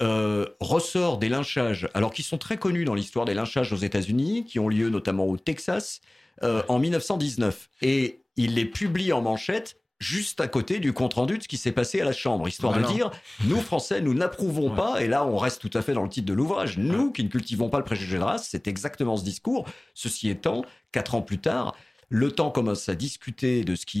ressort des lynchages, alors qui sont très connus dans l'histoire des lynchages aux États-Unis, qui ont lieu notamment au Texas en 1919, et il les publie en manchette juste à côté du compte-rendu de ce qui s'est passé à la Chambre, histoire de dire, nous Français, nous n'approuvons pas, et là on reste tout à fait dans le titre de l'ouvrage, nous qui ne cultivons pas le préjugé de race, c'est exactement ce discours. Ceci étant, quatre ans plus tard, le temps commence à discuter de ce qu'il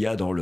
y a dans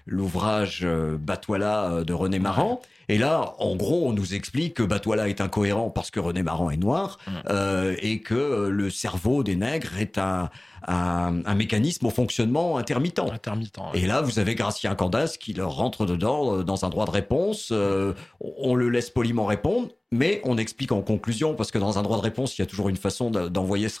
l'ouvrage euh, Batouala euh, de René Maran. Et là, en gros, on nous explique que Batouala est incohérent parce que René Maran est noir euh, et que le cerveau des nègres est un, un, mécanisme au fonctionnement intermittent. intermittent Et là, vous avez Gracien Candas qui leur rentre dedans euh, dans un droit de réponse. Euh, on le laisse poliment répondre, mais on explique en conclusion, parce que dans un droit de réponse, il y a toujours une façon d'envoyer se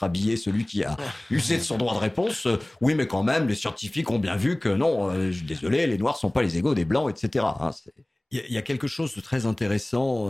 rhabiller celui qui a usé de son droit de réponse. Euh, oui, mais quand même, les scientifiques ont bien vu que non, désolé, les Noirs sont pas les égaux des Blancs, etc. Hein, il y, a quelque chose de très intéressant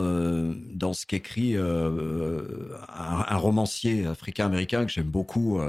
dans ce qu'écrit un, romancier africain-américain que j'aime beaucoup,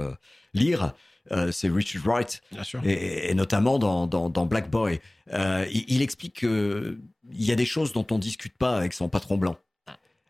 lire, euh, c'est Richard Wright, Et, notamment dans, dans, Black Boy. Euh, il, explique qu'il y a des choses dont on discute pas avec son patron blanc.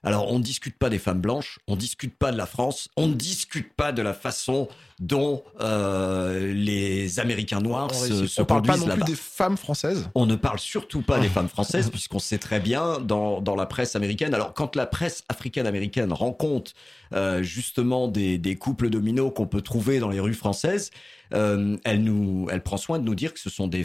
Alors, on ne discute pas des femmes blanches, on ne discute pas de la France, on ne discute pas de la façon dont euh, les Américains noirs se, se on parle pas non plus des femmes françaises? On ne parle surtout pas des femmes françaises, puisqu'on sait très bien dans, dans, la presse américaine. Alors, quand la presse africaine-américaine rend compte euh, justement des, des, couples dominos qu'on peut trouver dans les rues françaises, euh, elle, nous, elle prend soin de nous dire que ce sont des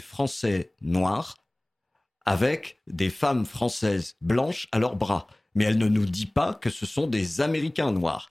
Français noirs avec des femmes françaises blanches à leurs bras mais elle ne nous dit pas que ce sont des Américains noirs.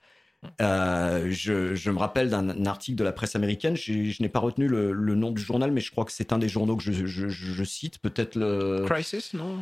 Euh, je, me rappelle d'un article de la presse américaine, je, n'ai pas retenu le, nom du journal, mais je crois que c'est un des journaux que je, cite, peut-être le... Crisis, non,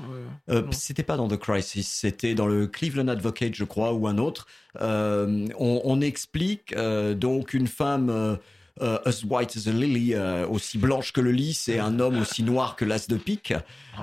euh, euh C'était pas dans The Crisis, c'était dans le Cleveland Advocate, je crois, ou un autre. Euh, on, on, explique donc une femme euh, as White as a Lily, euh, aussi blanche que le lys, et un homme aussi noir que l'as de pique.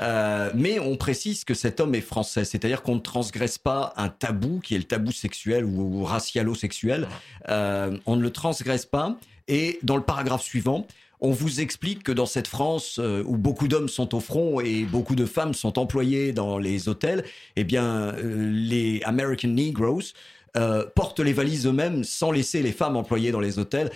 Euh, mais on précise que cet homme est français, c'est-à-dire qu'on ne transgresse pas un tabou qui est le tabou sexuel ou, racialo-sexuel. on ne le transgresse pas. Et dans le paragraphe suivant, on vous explique que dans cette France où beaucoup d'hommes sont au front et beaucoup de femmes sont employées dans les hôtels, eh bien, les American Negroes euh, portent les valises eux-mêmes sans laisser les femmes employées dans les hôtels.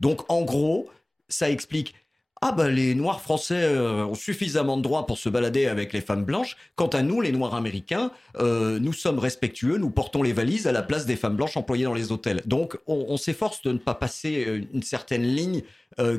Donc en gros, ça explique ah ben les Noirs français euh, ont suffisamment de droits pour se balader avec les femmes blanches. Quant à nous, les Noirs américains, euh, nous sommes respectueux, nous portons les valises à la place des femmes blanches employées dans les hôtels. Donc on, s'efforce de ne pas passer une certaine ligne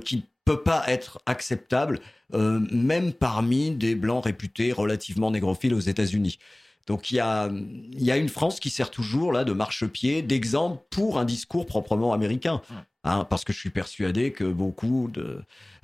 qui ne peut pas être acceptable, même parmi des blancs réputés relativement négrophiles aux États-Unis. Donc il y a, y a une France qui sert toujours là de marchepied, d'exemple pour un discours proprement américain. Hein, parce que je suis persuadé que beaucoup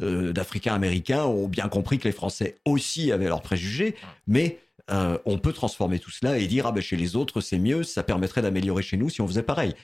euh, d'Africains américains ont bien compris que les Français aussi avaient leurs préjugés, mais euh, on peut transformer tout cela et dire ah ben chez les autres c'est mieux, ça permettrait d'améliorer chez nous si on faisait pareil.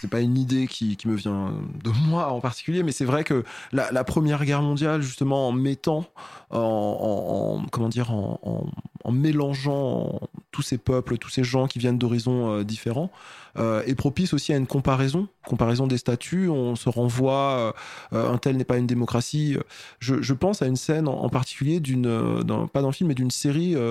C'est pas une idée qui, me vient de moi en particulier, mais c'est vrai que la, Première Guerre mondiale, justement, en mettant, en, comment dire, en, en mélangeant tous ces peuples, tous ces gens qui viennent d'horizons euh, différents, euh, est propice aussi à une comparaison, comparaison des statuts. On se renvoie, euh, un tel n'est pas une démocratie. Je, pense à une scène en, particulier d'une, pas d'un film, mais d'une série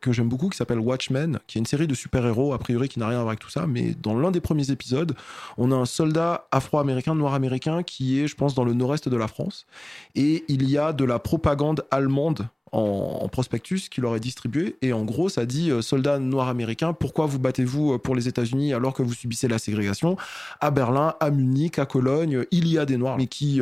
que j'aime beaucoup qui s'appelle Watchmen, qui est une série de super-héros a priori qui n'a rien à voir avec tout ça, mais dans l'un des premiers épisodes, on a un soldat afro-américain, noir-américain qui est, je pense, dans le nord-est de la France, et il y a de la propagande allemande en, prospectus qu'il aurait distribué. Et en gros, ça dit soldats noirs américains, pourquoi vous battez-vous pour les États-Unis alors que vous subissez la ségrégation? À Berlin, à Munich, à Cologne, il y a des noirs mais qui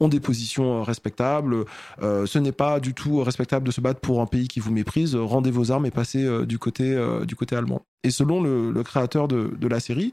ont des positions respectables. ce n'est pas du tout respectable de se battre pour un pays qui vous méprise. Rendez vos armes et passez du côté du côté allemand. Et selon le, créateur de, la série,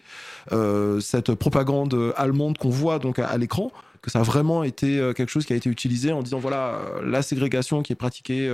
cette propagande allemande qu'on voit donc à l'écran que ça a vraiment été euh, quelque chose qui a été utilisé en disant voilà, euh, la ségrégation qui est pratiquée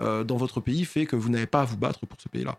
euh, dans votre pays fait que vous n'avez pas à vous battre pour ce pays-là.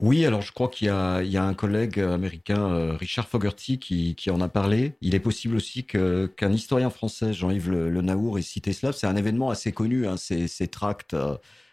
Oui, alors je crois qu'il y, a un collègue américain, Richard Fogerty, qui, en a parlé. Il est possible aussi qu'un historien français, Jean-Yves Le, Naour, ait cité cela. C'est un événement assez connu, hein, ces, tracts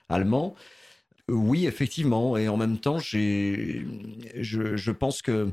allemands. Oui, effectivement. Et en même temps, je, je pense que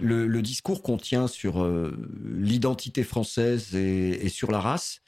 le, discours qu'on tient sur euh, l'identité française et, sur la race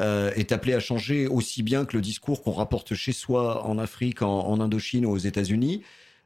euh, est appelé à changer aussi bien que le discours qu'on rapporte chez soi en Afrique, en, Indochine aux États-Unis,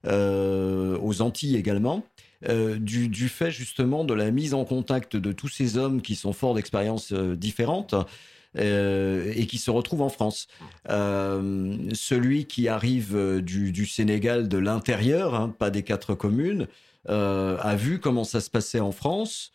euh, aux Antilles également. du, fait justement de la mise en contact de tous ces hommes qui sont forts d'expériences différentes et qui se retrouvent en France. celui qui arrive du, Sénégal de l'intérieur, hein, pas des quatre communes, a vu comment ça se passait en France.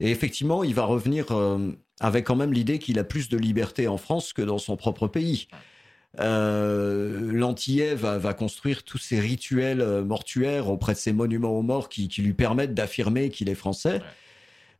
Et effectivement, il va revenir euh, avec quand même l'idée qu'il a plus de liberté en France que dans son propre pays. Euh, va, construire tous ces rituels euh, mortuaires auprès de ces monuments aux morts qui, lui permettent d'affirmer qu'il est français.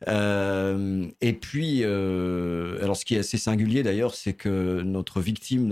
et puis, alors ce qui est assez singulier d'ailleurs, c'est que notre victime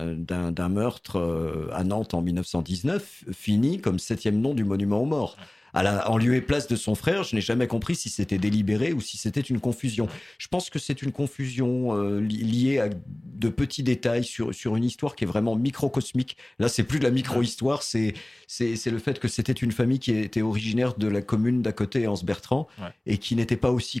d'un meurtre à Nantes en 1919 finit comme septième nom du monument aux morts en lieu et place de son frère. Je n'ai jamais compris si c'était délibéré ou si c'était une confusion. Je pense que c'est une confusion euh, liée à de petits détails sur, sur une histoire qui est vraiment microcosmique. Là, c'est plus de la micro-histoire, c'est, c'est, le fait que c'était une famille qui était originaire de la commune d'à côté, Anse-Bertrand, et qui n'était pas aussi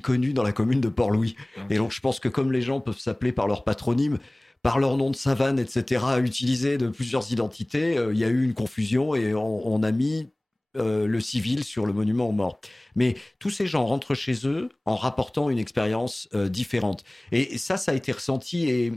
connue dans la commune de Port-Louis. Et donc, je pense que comme les gens peuvent s'appeler par leur patronyme, par leur nom de savane, etc., à utiliser de plusieurs identités, euh, il y a eu une confusion et on a mis euh, le civil sur le monument aux morts. Mais tous ces gens rentrent chez eux en rapportant une expérience euh, différente. Et ça, ça a été ressenti. Et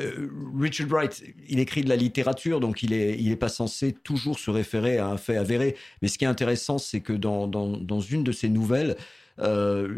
euh, Richard Wright, il écrit de la littérature, donc il n'est il est pas censé toujours se référer à un fait avéré. Mais ce qui est intéressant, c'est que dans, dans, une de ses nouvelles,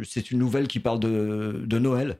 c'est une nouvelle qui parle de, de Noël.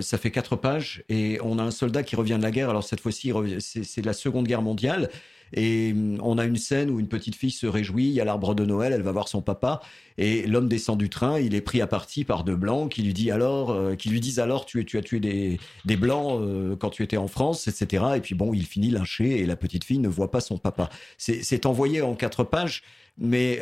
ça fait quatre pages et on a un soldat qui revient de la guerre. Alors cette fois-ci, c'est la Seconde Guerre mondiale et hum, on a une scène où une petite fille se réjouit, il y a l'arbre de Noël, elle va voir son papa, et l'homme descend du train, il est pris à partie par deux blancs qui lui, dit alors, euh, qui lui disent alors tu, as tué des, des blancs euh, quand tu étais en France, etc. Et puis bon, il finit lynché et la petite fille ne voit pas son papa. C'est envoyé en quatre pages, mais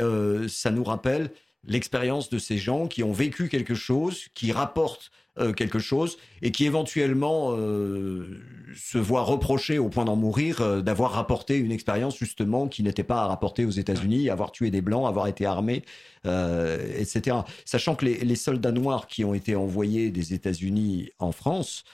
euh, ça nous rappelle l'expérience de ces gens qui ont vécu quelque chose, qui rapportent euh, quelque chose et qui éventuellement euh, se voit reprocher au point d'en mourir euh, d'avoir rapporté une expérience justement qui n'était pas à rapporter aux États-Unis, avoir tué des blancs, avoir été armé, etc. Sachant que les, soldats noirs qui ont été envoyés des États-Unis en France,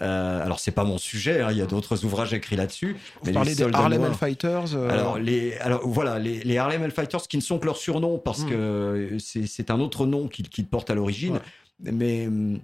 euh, alors c'est pas mon sujet, hein, il y a d'autres ouvrages écrits là-dessus. Vous parlez des Harlem Fighters Alors les, alors voilà, les, les Harlem Fighters qui ne sont que leur surnom parce hmm. que c'est un autre nom qu'ils portent à l'origine, mais hum,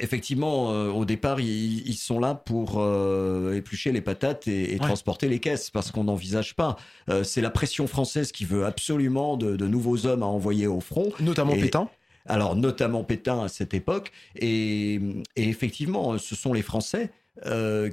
Effectivement, euh, au départ, ils, sont là pour euh, éplucher les patates et, transporter les caisses parce qu'on n'envisage pas. Euh, c'est la pression française qui veut absolument de, nouveaux hommes à envoyer au front. Notamment Pétain alors notamment Pétain à cette époque, et, effectivement, ce sont les Français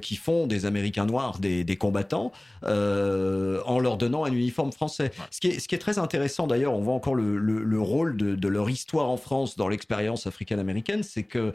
qui font des Américains noirs des, combattants en leur donnant un uniforme français. Ce, qui est, très intéressant d'ailleurs, on voit encore le, rôle de, de, leur histoire en France dans l'expérience africaine-américaine, c'est que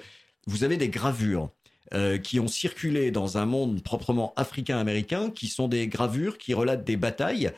vous avez des gravures euh, qui ont circulé dans un monde proprement africain-américain, qui sont des gravures qui relatent des batailles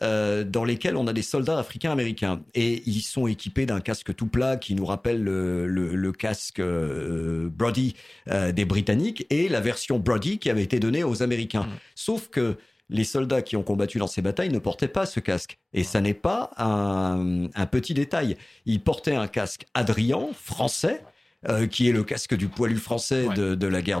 euh, dans lesquelles on a des soldats africains-américains. Et ils sont équipés d'un casque tout plat qui nous rappelle le, casque euh, Brody des Britanniques et la version Brody qui avait été donnée aux Américains. Mmh. Sauf que les soldats qui ont combattu dans ces batailles ne portaient pas ce casque. Et ça n'est pas un, un, petit détail. Ils portaient un casque Adrian, français, euh, qui est le casque du poilu français de, la guerre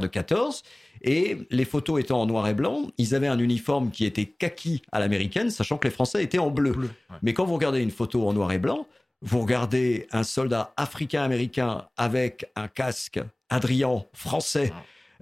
de 14. Et les photos étant en noir et blanc, ils avaient un uniforme qui était kaki à l'américaine, sachant que les Français étaient en bleu. Mais quand vous regardez une photo en noir et blanc, vous regardez un soldat africain-américain avec un casque Adrian français.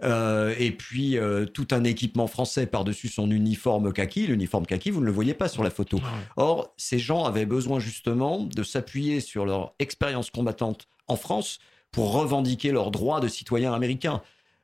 euh, et puis euh, tout un équipement français par-dessus son uniforme kaki. L'uniforme kaki, vous ne le voyez pas sur la photo. Or, ces gens avaient besoin justement de s'appuyer sur leur expérience combattante en France pour revendiquer leurs droits de citoyens américains.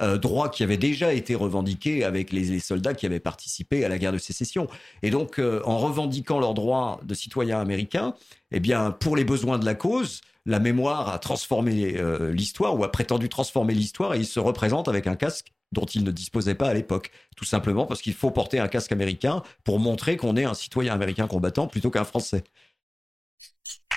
Euh, droits qui avaient déjà été revendiqués avec les, soldats qui avaient participé à la guerre de sécession. Et donc, euh, en revendiquant leurs droits de citoyens américains, eh bien, pour les besoins de la cause, la mémoire a transformé euh, l'histoire ou a prétendu transformer l'histoire et il se représente avec un casque dont il ne disposait pas à l'époque. Tout simplement parce qu'il faut porter un casque américain pour montrer qu'on est un citoyen américain combattant plutôt qu'un Français.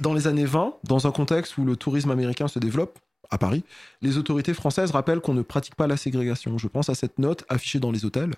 Dans les années 20, dans un contexte où le tourisme américain se développe, à Paris, les autorités françaises rappellent qu'on ne pratique pas la ségrégation. Je pense à cette note affichée dans les hôtels,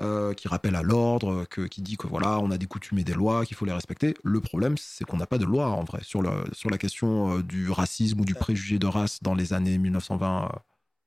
euh, qui rappelle à l'ordre, qui dit que voilà, on a des coutumes et des lois, qu'il faut les respecter. Le problème, c'est qu'on n'a pas de loi en vrai sur, le, sur la question euh, du racisme ou du préjugé de race dans les années 1920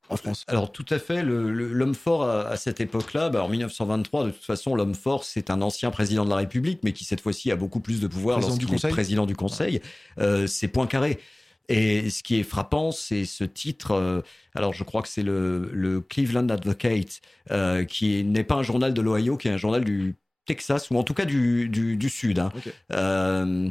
en France. Alors tout à fait, l'homme fort à, à cette époque-là, bah, en 1923, de toute façon, l'homme fort, c'est un ancien président de la République, mais qui cette fois-ci a beaucoup plus de pouvoir lorsqu'il est président du Conseil. Euh, c'est Poincaré. Et ce qui est frappant, c'est ce titre. Euh, alors, je crois que c'est le, le, Cleveland Advocate, euh, qui n'est pas un journal de l'Ohio, qui est un journal du Texas, ou en tout cas du, du, du Sud. Hein. Euh,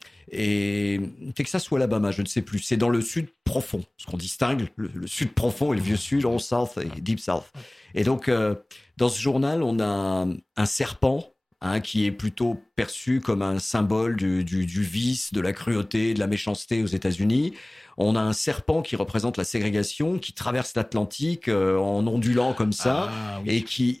et Texas ou Alabama, je ne sais plus. C'est dans le sud profond, ce qu'on distingue le, le, sud profond et le vieux sud, Old South et Deep South. Et donc, euh, dans ce journal, on a un serpent Hein, qui est plutôt perçu comme un symbole du, du, du, vice, de la cruauté, de la méchanceté aux États-Unis. On a un serpent qui représente la ségrégation, qui traverse l'Atlantique euh, en ondulant comme ça, ah, oui. et qui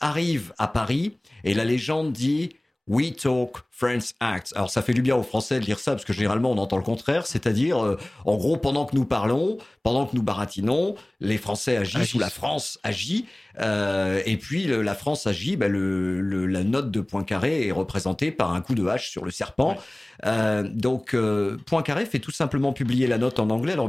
arrive à Paris. Et la légende dit We talk, France act. Alors ça fait du bien aux Français de lire ça parce que généralement on entend le contraire, c'est-à-dire euh, en gros pendant que nous parlons, pendant que nous baratinons, les Français agissent, Agissent. ou la France agit, euh, et puis le- la France agit. bah, le, le- la note de Poincaré est représentée par un coup de hache sur le serpent. Ouais. Euh, donc euh, Poincaré fait tout simplement publier la note en anglais. Alors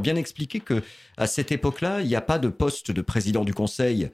bien expliquer que à cette époque-là, il n'y a pas de poste de président du Conseil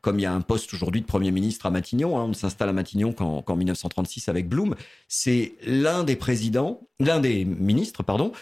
comme il y a un poste aujourd'hui de Premier ministre à Matignon, hein, on s'installe à Matignon qu'en qu'en 1936 avec Blum, c'est l'un des présidents, l'un des ministres, pardon,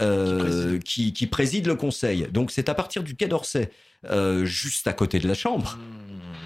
euh, qui, qui préside le Conseil. Donc c'est à partir du Quai d'Orsay, euh, juste à côté de la Chambre,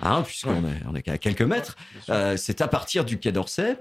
hein, puisqu'on Ouais. est, on est qu'à quelques mètres, euh, c'est à partir du Quai d'Orsay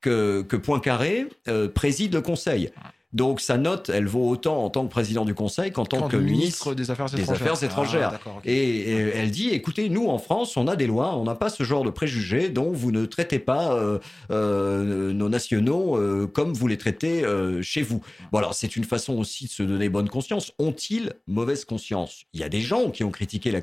que, que Poincaré préside le Conseil. Donc sa note, elle vaut autant en tant que président du Conseil qu'en tant que ministre des Affaires des étrangères. Affaires étrangères. Ah, ok. et, et elle dit, écoutez, nous en France, on a des lois, on n'a pas ce genre de préjugés dont vous ne traitez pas euh, euh, nos nationaux euh, comme vous les traitez chez vous. Bon alors c'est une façon aussi de se donner bonne conscience. Ont-ils mauvaise conscience? Il y a des gens qui ont critiqué la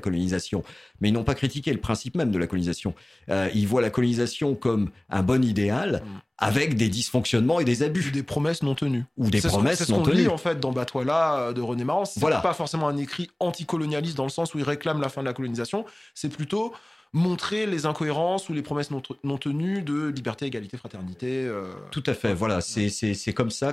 colonisation, mais ils n'ont pas critiqué le principe même de la colonisation. Ils voient la colonisation comme un bon idéal Mm. Avec des dysfonctionnements et des abus des promesses non tenues. ou des C'est ce qu'on- promesses C'est ce non qu'on tenues. lit en fait dans Batoila euh, de René Maran. C'est Voilà. pas forcément un écrit anticolonialiste dans le sens où il réclame la fin de la colonisation. C'est plutôt montrer les incohérences ou les promesses non, non tenues de liberté, égalité, fraternité. euh, Tout à fait, voilà, c'est comme ça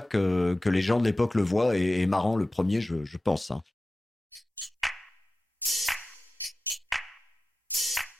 que, que les gens de l'époque le voient, et, et Marant le premier, je, je pense. hein.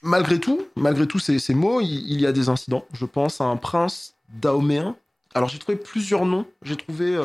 Malgré tout, malgré tous ces, ces mots, il, il y a des incidents. Je pense à un prince dahoméen. Alors j'ai trouvé plusieurs noms. J'ai trouvé euh,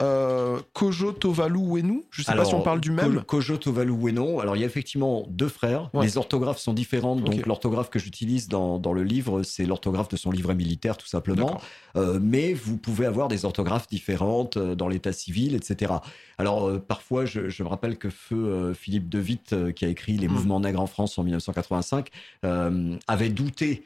euh, Kojo Tovalu Wenu. Je sais pas si on parle du même. Ko- Kojo Tovalu Ueno. Alors, il y a effectivement deux frères. Ouais. Les orthographes sont différentes. Donc, l'orthographe que j'utilise dans, dans le livre, c'est l'orthographe de son livret militaire, tout simplement. Euh, mais vous pouvez avoir des orthographes différentes dans l'état civil, etc. Alors, euh, parfois, je, je me rappelle que Feu Philippe De Witt, qui a écrit Les Mm. mouvements nègres en France en 1985, euh, avait douté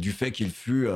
du fait qu'il fût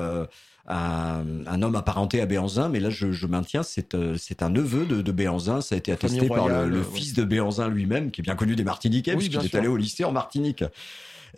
un, un homme apparenté à Béanzin, mais là je, je maintiens, c'est euh, c'est un neveu de, de Béanzin, ça a été attesté par le, ouais. fils de Béanzin lui-même, qui est bien connu des Martiniquais, Oui, puisqu'il est sûr. allé au lycée en Martinique.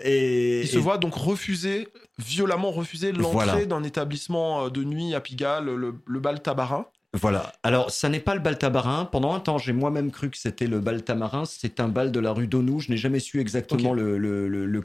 Et, Il se voit donc refuser, violemment refuser l'entrée Voilà. d'un établissement euh, de nuit à Pigalle, le, le bal Tabarin. Voilà. Alors, ça n'est pas le bal tabarin. Pendant un temps, j'ai moi-même cru que c'était le bal tamarin. C'est un bal de la rue d'Onou. Je n'ai jamais su exactement Ok. le, le- le-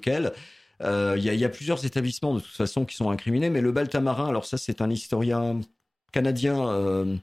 Euh, Il y, a- il y a plusieurs établissements de toute façon qui sont incriminés, mais le bal tamarin, alors ça, c'est un historien canadien, euh,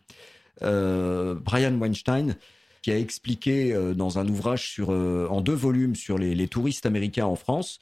euh, Brian Weinstein, qui a expliqué dans un ouvrage sur, en deux volumes sur les, les touristes américains en France.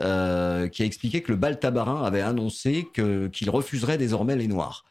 euh, qui a expliqué que le bal tabarin avait annoncé qu'il refuserait désormais les Noirs.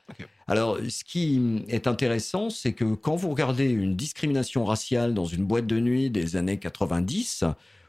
Alors, ce qui est intéressant, c'est que quand vous regardez une discrimination raciale dans une boîte de nuit des années 90,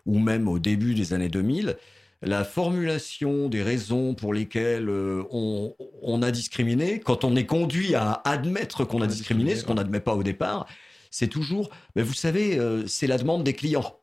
ou même au début des années 2000, la formulation des raisons pour lesquelles euh, on, a discriminé, quand on est conduit à admettre qu'on a, discriminé, ce qu'on n'admet pas au départ, c'est toujours, mais vous savez, euh, c'est la demande des clients.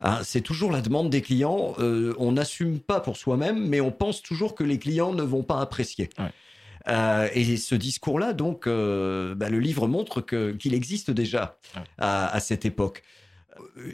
Hein, c'est toujours la demande des clients. Euh, on n'assume pas pour soi-même, mais on pense toujours que les clients ne vont pas apprécier. et ce discours-là, donc, bah, le livre montre qu'il existe déjà à, cette époque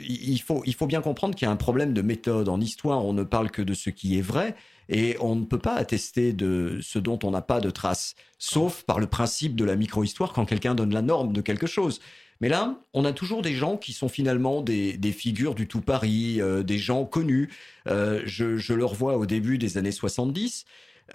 il faut, il faut bien comprendre qu'il y a un problème de méthode. En histoire, on ne parle que de ce qui est vrai et on ne peut pas attester de ce dont on n'a pas de traces, sauf par le principe de la micro-histoire quand quelqu'un donne la norme de quelque chose. Mais là, on a toujours des gens qui sont finalement des, figures du tout Paris, euh, des gens connus. Euh, je, je le revois au début des années 70.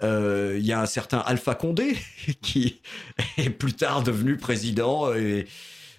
Euh, il y a un certain Alpha Condé qui est plus tard devenu président et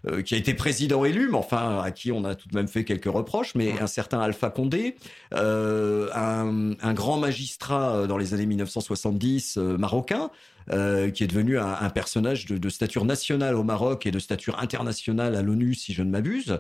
euh, qui a été président élu, mais enfin à qui on a tout de même fait quelques reproches, mais un certain Alpha Condé, euh, un, grand magistrat euh, dans les années 1970 marocain, qui est devenu un, personnage de, stature nationale au Maroc et de stature internationale à l'ONU, si je ne m'abuse,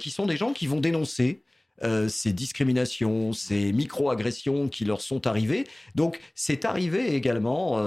qui sont des gens qui vont dénoncer ces discriminations, ces micro-agressions qui leur sont arrivées. Donc, c'est arrivé également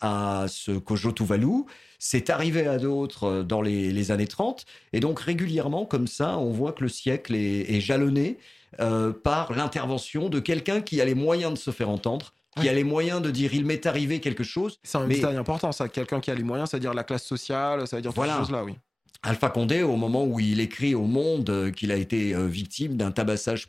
à ce Kojo Tuvalu, c'est arrivé à d'autres euh, dans les, années 30. Et donc régulièrement, comme ça, on voit que le siècle est, jalonné euh, par l'intervention de quelqu'un qui a les moyens de se faire entendre, qui a les moyens de dire il m'est arrivé quelque chose. C'est un détail important, ça. Quelqu'un qui a les moyens, c'est-à-dire la classe sociale, ça veut dire toutes ces choses-là, oui. Alpha Condé, au moment où il écrit au Monde euh, qu'il a été euh, victime d'un tabassage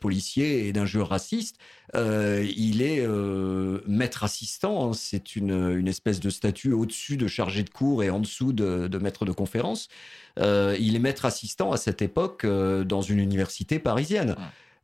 policier et d'injures racistes, euh, il est maître assistant. Hein. c'est une, espèce de statut au-dessus de chargé de cours et en dessous de, maître de conférence. il est maître assistant à cette époque dans une université parisienne.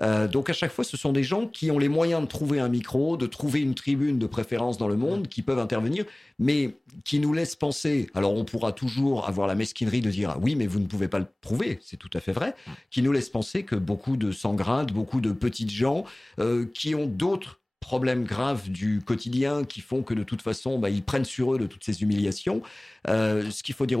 Euh, donc à chaque fois, ce sont des gens qui ont les moyens de trouver un micro, de trouver une tribune de préférence dans le monde, qui peuvent intervenir, mais qui nous laissent penser. Alors on pourra toujours avoir la mesquinerie de dire ah oui, mais vous ne pouvez pas le prouver, c'est tout à fait vrai. Qui nous laisse penser que beaucoup de sans beaucoup de petites gens euh, qui ont d'autres problèmes graves du quotidien qui font que de toute façon, bah, ils prennent sur eux de toutes ces humiliations. Euh, ce qu'il faut dire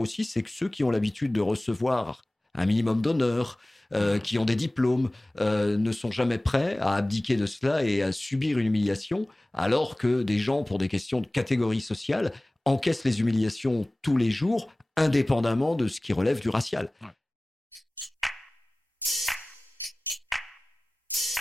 aussi, c'est que ceux qui ont l'habitude de recevoir un minimum d'honneur, euh, qui ont des diplômes, euh, ne sont jamais prêts à abdiquer de cela et à subir une humiliation, alors que des gens, pour des questions de catégorie sociale, encaissent les humiliations tous les jours, indépendamment de ce qui relève du racial.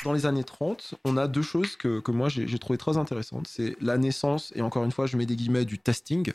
Dans les années 30, on a deux choses que, que moi j'ai trouvé très intéressantes. C'est la naissance, et encore une fois, je mets des guillemets, du testing.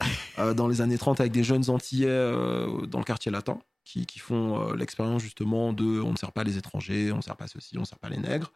Euh, dans les années 30 avec des jeunes Antillais dans le quartier latin qui, font euh, l'expérience justement de on ne sert pas les étrangers, on ne sert pas ceci, on ne sert pas les nègres.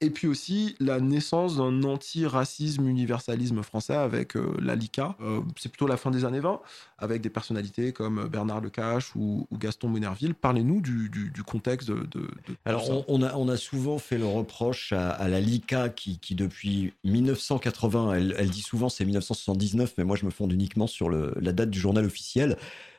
Et puis aussi la naissance d'un anti-racisme universalisme français avec euh, la LICA. Euh, c'est plutôt la fin des années 20, avec des personnalités comme Bernard Lecache ou, ou Gaston Monerville. Parlez-nous du, contexte de, Alors on, a, on a souvent fait le reproche à, la LICA qui, qui depuis 1980, elle, elle dit souvent c'est 1979, mais moi je me fonde uniquement sur le, la date du journal officiel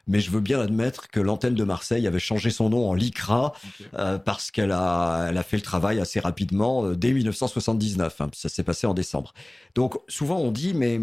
mais je veux bien admettre que l'antenne de Marseille avait changé son nom en LICRA euh, parce qu'elle a, elle a fait le travail assez rapidement euh, dès 1979. Hein, ça s'est passé en décembre. Donc souvent on dit, mais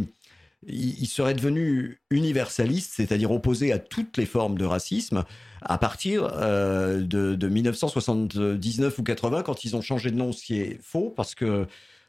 il, serait devenu universaliste, c'est-à-dire opposé à toutes les formes de racisme, à partir euh, de, 1979 ou 80, quand ils ont changé de nom, ce qui est faux, parce que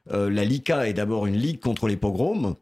la LICA est d'abord une ligue contre les pogroms.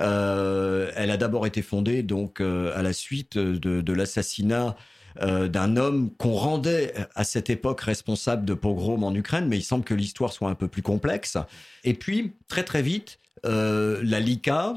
Euh, elle a d'abord été fondée donc euh, à la suite de, l'assassinat euh, d'un homme qu'on rendait à cette époque responsable de pogroms en Ukraine, mais il semble que l'histoire soit un peu plus complexe. Et puis, très très vite, la LICA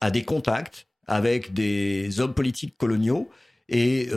a des contacts avec des hommes politiques coloniaux et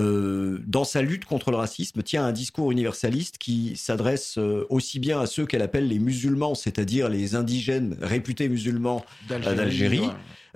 dans sa lutte contre le racisme tient un discours universaliste qui s'adresse aussi bien à ceux qu'elle appelle les musulmans, c'est-à-dire les indigènes réputés musulmans d'Algérie,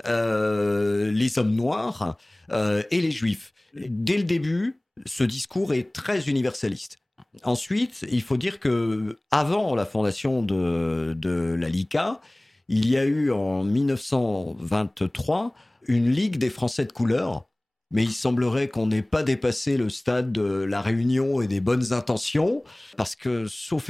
euh, les hommes noirs euh, et les juifs. Dès le début, ce discours est très universaliste. Ensuite, il faut dire que avant la fondation de, de la LICA, il y a eu en 1923 une Ligue des Français de couleur mais il semblerait qu'on n'ait pas dépassé le stade de la réunion et des bonnes intentions, parce que, sauf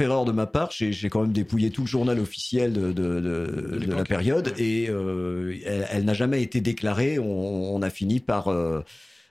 erreur de ma part, j'ai quand même dépouillé tout le journal officiel de, de, de, de la période, et euh, elle, n'a jamais été déclarée. On, on a fini par... Euh,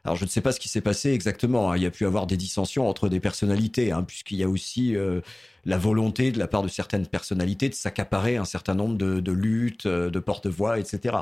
alors je ne sais pas ce qui s'est passé exactement. Hein. Il y a pu avoir des dissensions entre des personnalités, hein, puisqu'il y a aussi euh, la volonté de la part de certaines personnalités de s'accaparer un certain nombre de, luttes, de porte-voix, etc.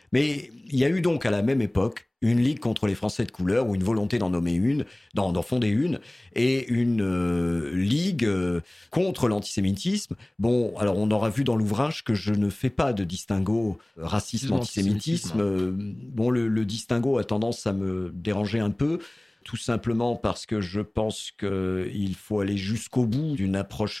Mais il y a eu donc à la même époque une ligue contre les Français de couleur ou une volonté d'en nommer une, d'en fonder une, et une euh, ligue euh, contre l'antisémitisme. Bon, alors on aura vu dans l'ouvrage que je ne fais pas de distinguo racisme-antisémitisme. Euh, bon, le, le distinguo a tendance à me déranger un peu tout simplement parce que je pense qu'il faut aller jusqu'au bout d'une approche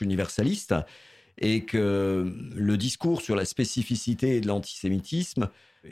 universaliste et que le discours sur la spécificité de l'antisémitisme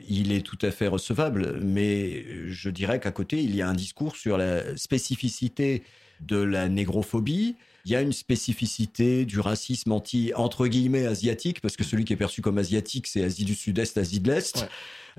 il est tout à fait recevable, mais je dirais qu'à côté, il y a un discours sur la spécificité de la négrophobie. Il y a une spécificité du racisme anti, entre guillemets, asiatique, parce que celui qui est perçu comme asiatique, c'est Asie du Sud-Est, Asie de l'Est.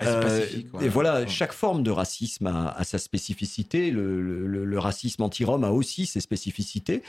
Euh, et voilà, chaque forme de racisme a, sa spécificité. Le, racisme anti-rome a aussi ses spécificités.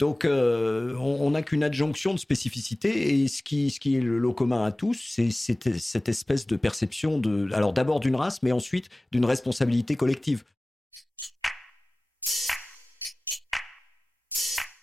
Donc, euh, on n'a qu'une adjonction de spécificité. Et ce qui, ce qui est le lot commun à tous, c'est cette espèce de perception de, alors d'abord d'une race, mais ensuite d'une responsabilité collective.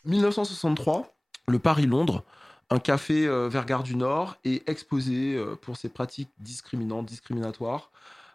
1963, le Paris-Londres un café euh, du Nord est exposé euh, pour ses pratiques discriminantes, discriminatoires.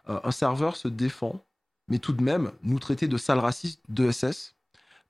Euh, un serveur se défend, mais tout de même nous traiter de sale raciste de SS.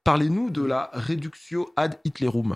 Parlez-nous de la reductio ad Hitlerum.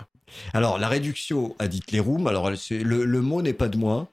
Alors, la reductio ad Hitlerum, alors le, mot n'est pas de moi.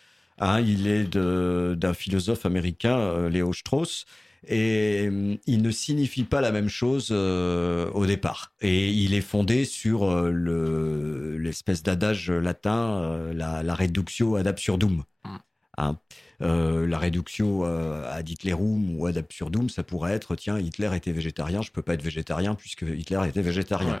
Hein, il est d'un philosophe américain, Léo Strauss et euh, il ne signifie pas la même chose euh, au départ. Et il est fondé sur euh, le l'espèce d'adage latin, la, la, reductio ad absurdum. Mm. Hein. la reductio ad Hitlerum ou ad absurdum, ça pourrait être tiens, Hitler était végétarien, je peux pas être végétarien puisque Hitler était végétarien.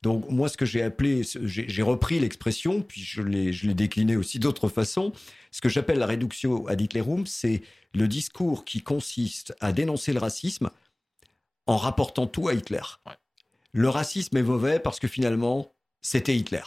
Donc moi, ce que j'ai appelé, j'ai repris l'expression, puis je l'ai décliné aussi d'autres façons. Ce que j'appelle la reductio ad Hitlerum, c'est le discours qui consiste à dénoncer le racisme en rapportant tout à Hitler. Le racisme est mauvais parce que finalement, c'était Hitler.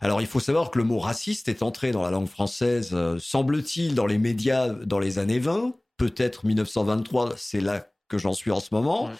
Alors il faut savoir que le mot raciste est entré dans la langue française, euh, semble-t-il, dans les médias dans les années 20, peut-être 1923, c'est là que j'en suis en ce moment.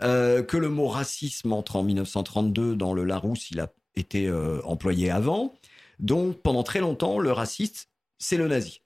Euh, que le mot racisme entre en 1932 dans le Larousse, il a été euh, employé avant. Donc pendant très longtemps, le raciste, c'est le nazi.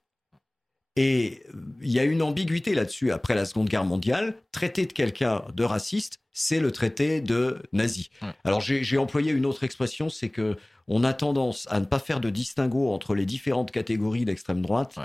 Et il y a une ambiguïté là-dessus après la Seconde Guerre mondiale. Traiter de quelqu'un de raciste, c'est le traité de nazi. Alors j'ai employé une autre expression, c'est que on a tendance à ne pas faire de distinguo entre les différentes catégories d'extrême droite.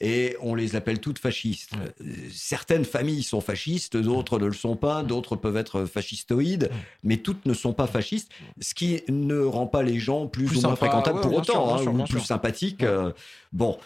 Et on les appelle toutes fascistes. Euh, certaines familles sont fascistes, d'autres ne le sont pas, d'autres peuvent être fascistoïdes, mais toutes ne sont pas fascistes, ce qui ne rend pas les gens plus, ou moins fréquentables pour autant, hein, ou plus sympathiques. Euh, bon,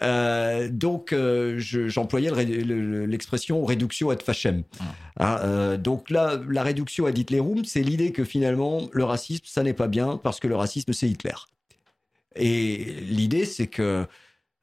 euh, donc, euh, j'employais l'expression réduction ad facem. Ah. Hein, euh, donc là, la réduction ad Hitlerum, c'est l'idée que finalement, le racisme, ça n'est pas bien parce que le racisme, c'est Hitler. Et l'idée, c'est que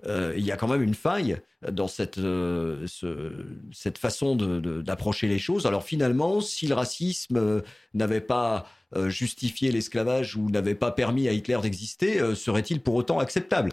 il y a quand même une faille dans cette, cette façon d'approcher les choses. Alors finalement, si le racisme n'avait pas justifié l'esclavage ou n'avait pas permis à Hitler d'exister, serait-il pour autant acceptable?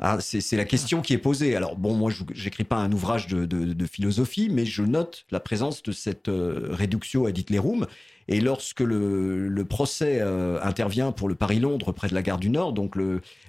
Ah, c'est la question qui est posée. Alors bon, moi, je n'écris pas un ouvrage de, philosophie, mais je note la présence de cette euh, réduction ad Hitlerum. Et lorsque le, procès euh, intervient pour le Paris-Londres près de la gare du Nord, donc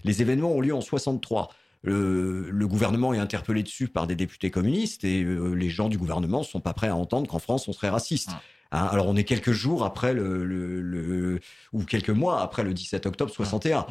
les événements ont lieu en 63. Le, gouvernement est interpellé dessus par des députés communistes et euh, les gens du gouvernement sont pas prêts à entendre qu'en France on serait raciste. Hein, alors on est quelques jours après le, ou quelques mois après le 17 octobre 61.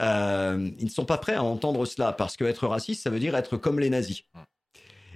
Euh, ils ne sont pas prêts à entendre cela parce que être raciste, ça veut dire être comme les nazis.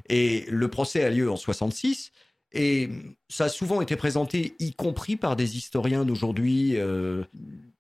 Et le procès a lieu en 66 et ça a souvent été présenté, y compris par des historiens d'aujourd'hui. Euh,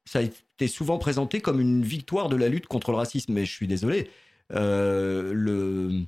ça a été souvent présenté comme une victoire de la lutte contre le racisme. Mais je suis désolé. Euh, le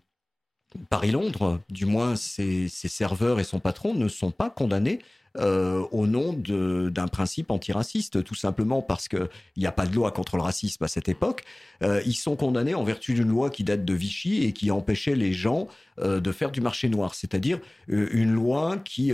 Paris-Londres, du moins ses, serveurs et son patron, ne sont pas condamnés euh, au nom d'un principe antiraciste, tout simplement parce qu'il n'y a pas de loi contre le racisme à cette époque. Euh, ils sont condamnés en vertu d'une loi qui date de Vichy et qui empêchait les gens de faire du marché noir, c'est-à-dire une loi qui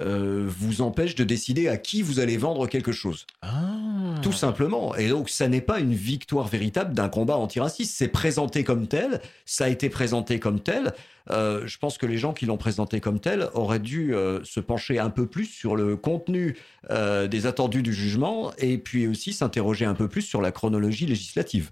euh, vous empêche de décider à qui vous allez vendre quelque chose. Ah. Tout simplement. Et donc, ça n'est pas une victoire véritable d'un combat antiraciste. C'est présenté comme tel, ça a été présenté comme tel. Euh, je pense que les gens qui l'ont présenté comme tel auraient dû euh, se pencher un peu plus sur le contenu des attendus du jugement et puis aussi s'interroger un peu plus sur la chronologie législative.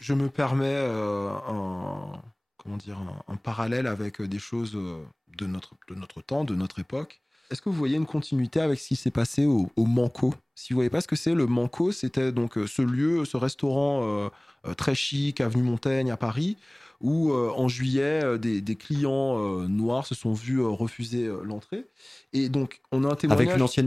Je me permets un comment dire, un, parallèle avec euh, des choses euh, de notre, de notre temps, de notre époque. Est-ce que vous voyez une continuité avec ce qui s'est passé au, Manco? Si vous voyez pas ce que c'est, le Manco, c'était donc euh, ce lieu, ce restaurant très chic, avenue Montaigne à Paris, où en juillet, des, des clients noirs se sont vus refuser l'entrée. Et donc, on a un témoignage. Avec une ancienne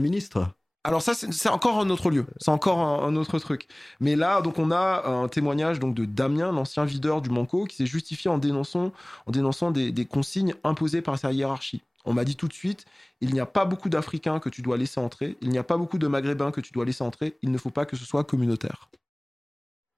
ministre? Alors ça, c'est encore un autre lieu, c'est encore un, autre truc. Mais là, donc on a un témoignage donc de Damien, l'ancien videur du Manco, qui s'est justifié en dénonçant, en dénonçant des, consignes imposées par sa hiérarchie. On m'a dit tout de suite, il n'y a pas beaucoup d'Africains que tu dois laisser entrer, il n'y a pas beaucoup de Maghrébins que tu dois laisser entrer, il ne faut pas que ce soit communautaire.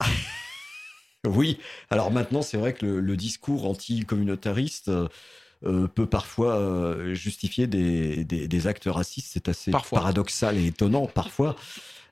oui, alors maintenant c'est vrai que le, discours anti-communautariste... Euh, euh, peut parfois euh, justifier des, des, actes racistes. C'est assez paradoxal et étonnant parfois.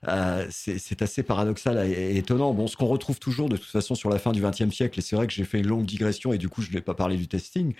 Euh, c'est assez paradoxal et étonnant. Bon, ce qu'on retrouve toujours de toute façon sur la fin du XXe siècle, et c'est vrai que j'ai fait une longue digression et du coup je ne vais pas parler du testing.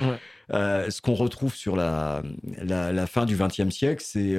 ce qu'on retrouve sur la, la, fin du XXe siècle, c'est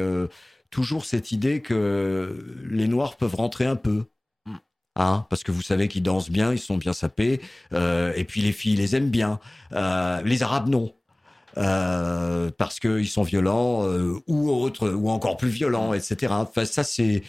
toujours cette idée que les Noirs peuvent rentrer un peu. Mm. Hein, parce que vous savez qu'ils dansent bien, ils sont bien sapés, et puis les filles les aiment bien. les Arabes non. Euh, parce qu'ils sont violents euh, ou autres, ou encore plus violents, etc. Enfin, ça, c'est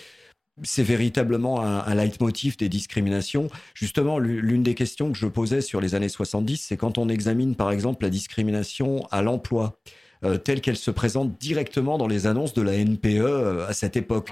c'est véritablement un, un, leitmotiv des discriminations. Justement, l'une des questions que je posais sur les années 70, c'est quand on examine par exemple la discrimination à l'emploi, euh, telle qu'elle se présente directement dans les annonces de la NPE à cette époque.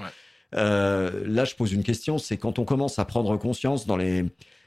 là, je pose une question, c'est quand on commence à prendre conscience dans les,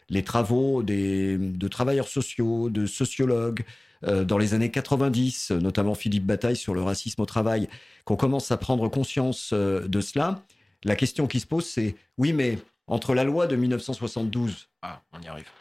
les travaux des, de travailleurs sociaux, de sociologues, dans les années 90, notamment Philippe Bataille sur le racisme au travail, qu'on commence à prendre conscience euh, de cela, la question qui se pose, c'est oui, mais entre la loi de 1972 ah,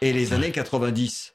et les années 90,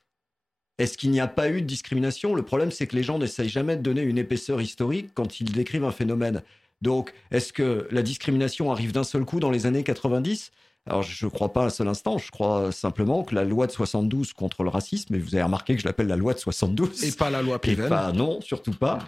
est-ce qu'il n'y a pas eu de discrimination? Le problème, c'est que les gens n'essayent jamais de donner une épaisseur historique quand ils décrivent un phénomène. Donc, est-ce que la discrimination arrive d'un seul coup dans les années 90 alors, je ne crois pas un seul instant. Je crois simplement que la loi de 72 contre le racisme, et vous avez remarqué que je l'appelle la loi de 72. Et pas la loi pas, non, surtout pas.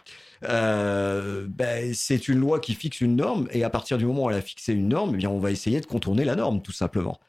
Euh, ben, c'est une loi qui fixe une norme, et à partir du moment où elle a fixé une norme, eh bien, on va essayer de contourner la norme, tout simplement.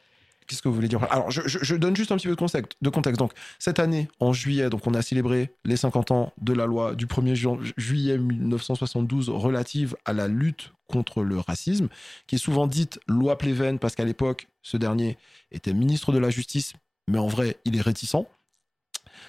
Qu'est-ce que vous voulez dire? Alors, je, donne juste un petit peu de contexte. Donc, cette année, en juillet, donc on a célébré les 50 ans de la loi du 1er juillet 1972 relative à la lutte contre le racisme, qui est souvent dite loi Pleven parce qu'à l'époque, ce dernier était ministre de la Justice, mais en vrai, il est réticent.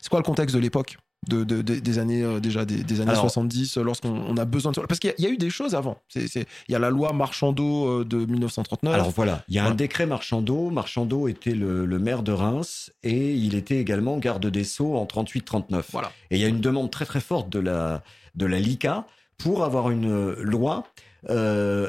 C'est quoi le contexte de l'époque? De, des années euh, déjà des, années 70 euh, lorsqu'on a besoin de parce qu'il y, a eu des choses avant. Il y a la loi Marchandeau euh, de 1939 alors voilà. Il y a un décret Marchandeau Marchandeau était le, maire de Reims et il était également garde des Sceaux en 38-39 voilà. et il y a une demande très très forte de la de la LICA pour avoir une loi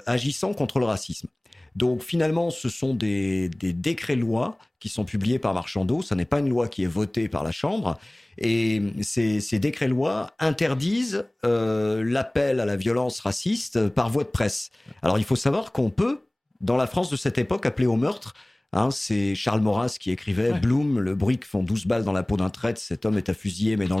agissant contre le racisme donc finalement, ce sont des, des décrets-lois qui sont publiés par Marchandeau. Ce n'est pas une loi qui est votée par la Chambre. Et ces, ces décrets-lois interdisent euh, l'appel à la violence raciste par voie de presse. Alors il faut savoir qu'on peut, dans la France de cette époque, appeler au meurtre. Hein, c'est Charles Maurras qui écrivait Bloom, le bruit que font 12 balles dans la peau d'un traître, cet homme est à fusiller mais dans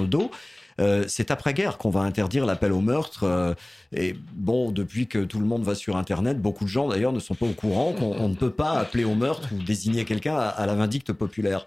le dos. Euh, c'est après-guerre qu'on va interdire l'appel au meurtre. Euh, et bon, depuis que tout le monde va sur Internet, beaucoup de gens d'ailleurs ne sont pas au courant qu'on ne peut pas appeler au meurtre ou désigner quelqu'un à la vindicte populaire.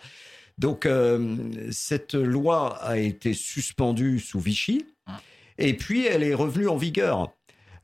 Donc, euh, cette loi a été suspendue sous Vichy, et puis elle est revenue en vigueur.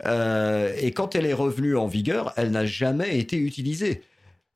Et quand elle est revenue en vigueur, elle n'a jamais été utilisée.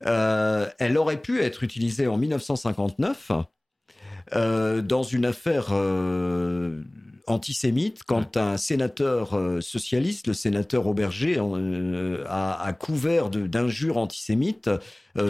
Elle aurait pu être utilisée en 1959 dans une affaire antisémite quand un sénateur socialiste, le sénateur Auberger, a, couvert d'injures antisémites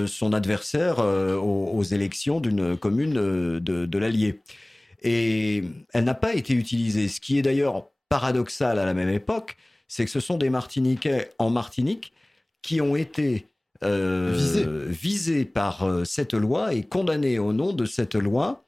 son adversaire aux, élections d'une commune de, de l'Allier. Et elle n'a pas été utilisée, ce qui est d'ailleurs paradoxal à la même époque, c'est que ce sont des Martiniquais en Martinique qui ont été euh, visés. par euh, cette loi et condamnés au nom de cette loi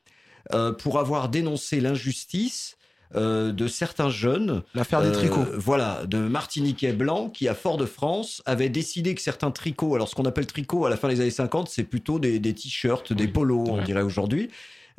euh, pour avoir dénoncé l'injustice de certains jeunes. L'affaire des tricots. Voilà, de Martiniquais blancs qui, à Fort-de-France, avaient décidé que certains tricots, alors ce qu'on appelle tricot à la fin des années 50, c'est plutôt des, t-shirts, des polos, on dirait aujourd'hui.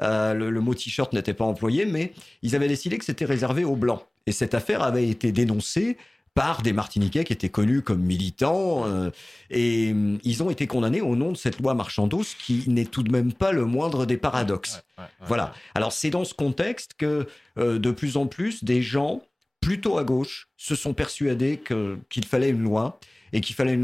le, mot t-shirt n'était pas employé, mais ils avaient décidé que c'était réservé aux blancs. Et cette affaire avait été dénoncée par des Martiniquais qui étaient connus comme militants. Euh, et mm, ils ont été condamnés au nom de cette loi Marchandos qui n'est tout de même pas le moindre des paradoxes. voilà. Alors c'est dans ce contexte que euh, de plus en plus des gens plutôt à gauche se sont persuadés qu'il fallait une loi et qu'il fallait une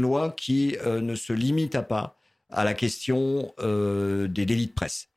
loi qui euh, ne se limite pas à la question des délits de presse.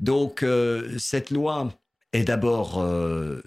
Donc cette loi est d'abord euh,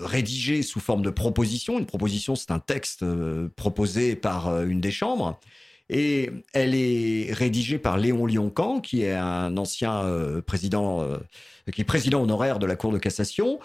rédigée sous forme de proposition. Une proposition, c'est un texte euh, proposé par euh, une des chambres. Et elle est rédigée par Léon Lioncan, qui est un ancien président, qui est président honoraire de la Cour de cassation,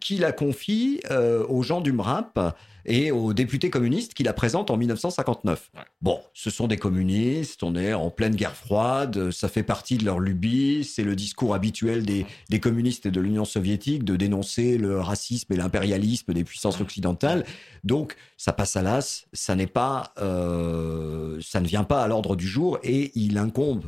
qui la confie aux gens du MRAP et aux députés communistes qui la présentent en 1959. Bon, ce sont des communistes, on est en pleine guerre froide, ça fait partie de leur lubie, c'est le discours habituel des, des communistes et de l'Union soviétique de dénoncer le racisme et l'impérialisme des puissances occidentales. Donc, ça passe à l'as, ça n'est pas, euh, ça ne vient pas à l'ordre du jour et il incombe,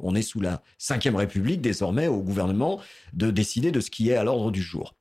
on est sous la Ve République désormais, au gouvernement de décider de ce qui est à l'ordre du jour.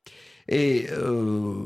Et euh,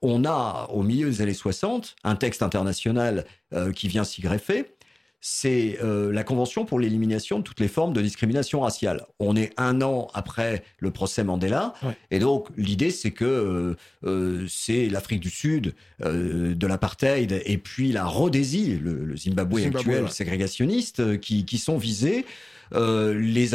on a, au milieu des années 60, un texte international euh, qui vient s'y greffer. C'est euh, la Convention pour l'élimination de toutes les formes de discrimination raciale. On est un an après le procès Mandela, et donc l'idée c'est que euh, c'est l'Afrique du Sud de l'apartheid et puis la Rhodésie, le, Zimbabwe, actuel ségrégationniste, qui, qui sont visés. Euh, les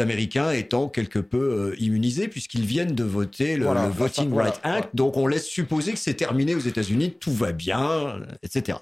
Américains étant quelque peu euh, immunisés puisqu'ils viennent de voter le, Voting Rights Act. Donc on laisse supposer que c'est terminé aux États-Unis, tout va bien, etc.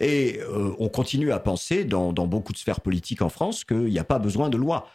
Et euh, on continue à penser dans, dans, beaucoup de sphères politiques en France qu'il n'y a pas besoin de loi.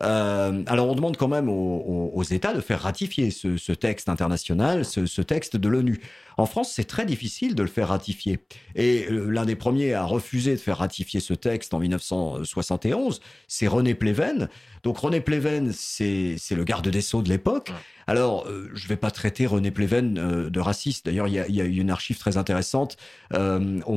Euh, alors on demande quand même aux, États de faire ratifier ce, texte international, ce, texte de l'ONU. En France, c'est très difficile de le faire ratifier. Et euh, l'un des premiers à refuser de faire ratifier ce texte en 1971, c'est René Pleven. Donc René Pleven, c'est le garde des Sceaux de l'époque. Alors, euh, je ne vais pas traiter René Pleven de raciste. D'ailleurs, il y, a, une archive très intéressante au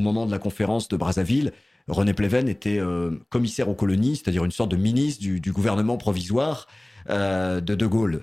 moment de la conférence de Brazzaville. René Pleven était euh, commissaire aux colonies, c'est-à-dire une sorte de ministre du, gouvernement provisoire euh, de De Gaulle.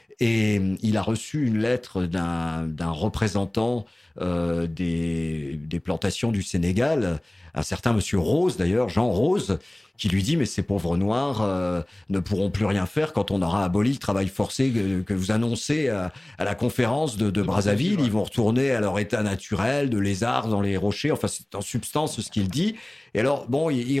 Et euh, il a reçu une lettre d'un représentant des, des, plantations du Sénégal, un certain monsieur Rose d'ailleurs, Jean Rose, qui lui dit mais ces pauvres noirs euh, ne pourront plus rien faire quand on aura aboli le travail forcé que, vous annoncez à, la conférence de, de Brazzaville. Ils vont retourner à leur état naturel de lézards dans les rochers. Enfin, c'est en substance ce qu'il dit. Et alors, bon, il,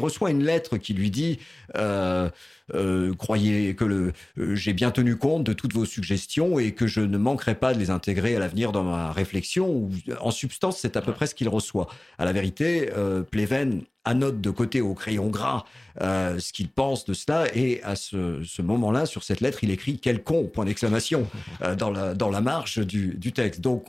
reçoit une lettre qui lui dit euh, euh, croyez que le, j'ai bien tenu compte de toutes vos suggestions et que je ne manquerai pas de les intégrer à l'avenir dans ma réflexion. En substance, c'est à peu près ce qu'il reçoit. À la vérité, Pleven annote de côté au crayon gras euh, ce qu'il pense de cela. Et à ce, moment-là sur cette lettre il écrit quel con point d'exclamation euh, dans la dans la marge du, texte. Donc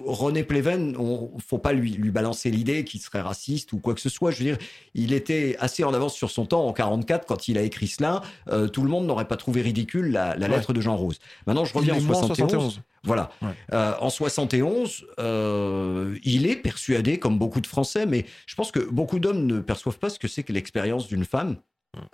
René Pleven on faut pas lui lui balancer l'idée qu'il serait raciste ou quoi que ce soit. Je veux dire il était assez en avance sur son temps en 44 quand il a écrit cela. Euh, tout le monde n'aurait pas trouvé ridicule la, lettre de Jean Rose. Maintenant je reviens en 71 voilà. Euh, en 71, euh, il est persuadé, comme beaucoup de Français, mais je pense que beaucoup d'hommes ne perçoivent pas ce que c'est que l'expérience d'une femme.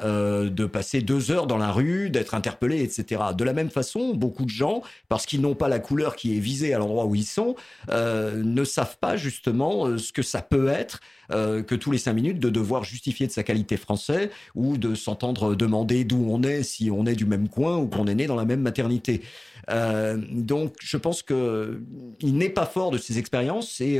Euh, de passer deux heures dans la rue, d'être interpellé, etc. De la même façon, beaucoup de gens, parce qu'ils n'ont pas la couleur qui est visée à l'endroit où ils sont, ne savent pas justement ce que ça peut être que tous les cinq minutes de devoir justifier de sa qualité français ou de s'entendre demander d'où on est, si on est du même coin ou qu'on est né dans la même maternité. Euh, donc, je pense que il n'est pas fort de ses expériences et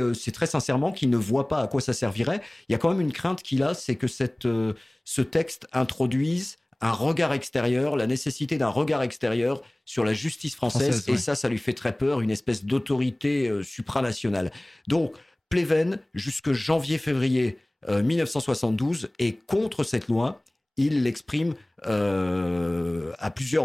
euh, c'est très sincèrement qu'il ne voit pas à quoi ça servirait. Il y a quand même une crainte qu'il a, c'est que cette, euh, ce texte introduise un regard extérieur, la nécessité d'un regard extérieur sur la justice française. et ça, ça lui fait très peur, une espèce d'autorité supranationale. Donc, Pleven, jusque janvier-février 1972, est contre cette loi. Il l'exprime à plusieurs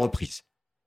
reprises.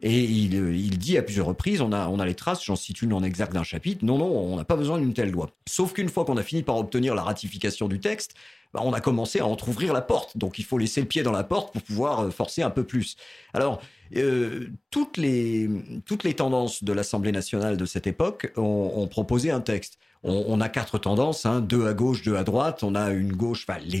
Et il, dit à plusieurs reprises, on a, on a les traces, j'en cite une en exact d'un chapitre, non, non, on n'a pas besoin d'une telle loi. Sauf qu'une fois qu'on a fini par obtenir la ratification du texte, bah, on a commencé à entr'ouvrir la porte. Donc il faut laisser le pied dans la porte pour pouvoir euh, forcer un peu plus. Alors, euh, toutes, les, toutes les tendances de l'Assemblée nationale de cette époque ont proposé un texte on, a quatre tendances, hein, deux à gauche, deux à droite. On a une gauche, enfin les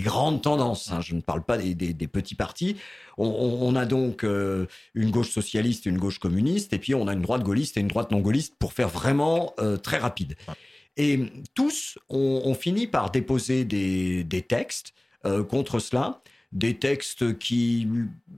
grandes tendances. Hein, je ne parle pas des, petits partis. On, a donc euh, une gauche socialiste, une gauche communiste, et puis on a une droite gaulliste et une droite non gaulliste pour faire vraiment euh, très rapide. Et tous ont, fini par déposer des, textes euh, contre cela des textes qui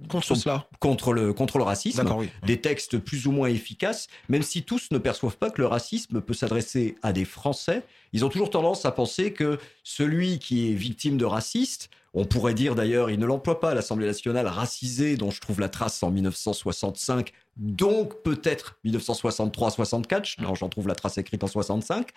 contre cela. contre le contre le racisme. Des textes plus ou moins efficaces même si tous ne perçoivent pas que le racisme peut s'adresser à des français. Ils ont toujours tendance à penser que celui qui est victime de raciste on pourrait dire d'ailleurs il ne l'emploie pas à l'Assemblée nationale racisé dont je trouve la trace en 1965 donc peut-être 1963-64 non j'en trouve la trace écrite en 65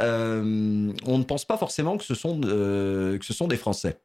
euh, on ne pense pas forcément que ce sont euh, que ce sont des français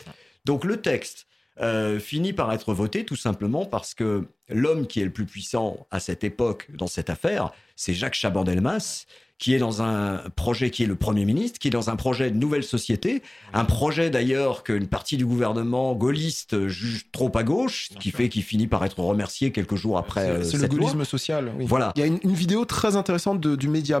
donc le texte euh, finit par être voté tout simplement parce que l'homme qui est le plus puissant à cette époque dans cette affaire, c'est Jacques Chaban-Delmas, qui est dans un projet qui est le Premier ministre, qui est dans un projet de nouvelle société, un projet d'ailleurs qu'une partie du gouvernement gaulliste juge trop à gauche, ce qui fait qu'il finit par être remercié quelques jours après. C'est euh, le gaullisme social. Voilà. Il y a une, vidéo très intéressante du Média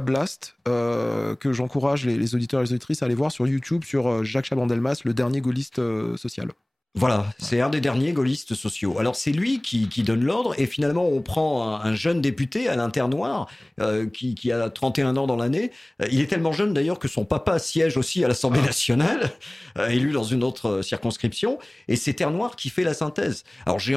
Blast euh, que j'encourage les, auditeurs et les auditrices à aller voir sur YouTube sur Jacques Chaban-Delmas, le dernier gaulliste social. Voilà, c'est un des derniers gaullistes sociaux. Alors c'est lui qui, donne l'ordre et finalement on prend un, jeune député, à Ternoir, euh, qui, qui, a 31 ans dans l'année. Euh, il est tellement jeune d'ailleurs que son papa siège aussi à l'Assemblée ah. nationale, euh, élu dans une autre circonscription. Et c'est Ternoir qui fait la synthèse. Alors j'ai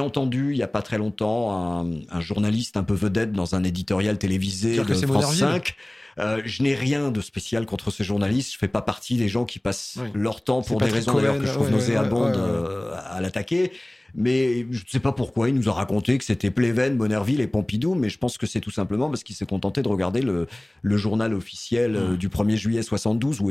entendu il y a pas très longtemps un, journaliste un peu vedette dans un éditorial télévisé de France 5 euh, je n'ai rien de spécial contre ces journalistes. Je fais pas partie des gens qui passent leur temps pour des raisons d'ailleurs que je trouve nauséabondes euh, à l'attaquer. Mais je ne sais pas pourquoi, il nous a raconté que c'était Pleven, Monerville et Pompidou, mais je pense que c'est tout simplement parce qu'il s'est contenté de regarder le, le journal officiel euh, du 1er juillet 72, où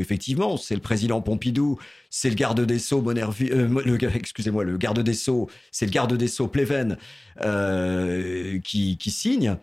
effectivement, c'est le président Pompidou, c'est le garde des Sceaux, Monerville, excusez-moi, le garde des Sceaux, c'est le garde des Sceaux Pleven euh, qui, qui signe.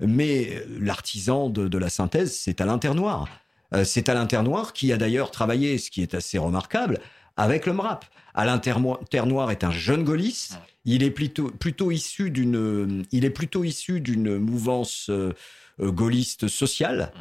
Mais l'artisan de, la synthèse, c'est Alain Ternoir. Euh, c'est Alain Ternoir qui a d'ailleurs travaillé, ce qui est assez remarquable, avec le MRAP. Alain Ternoir est un jeune gaulliste. Il est plutôt, plutôt issu d'une, il est plutôt issu d'une mouvance euh, euh, gaulliste sociale.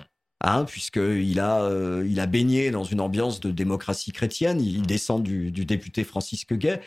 Hein, puisqu'il a, il a baigné dans une ambiance de démocratie chrétienne. Il descend du, du député Francisque Gay.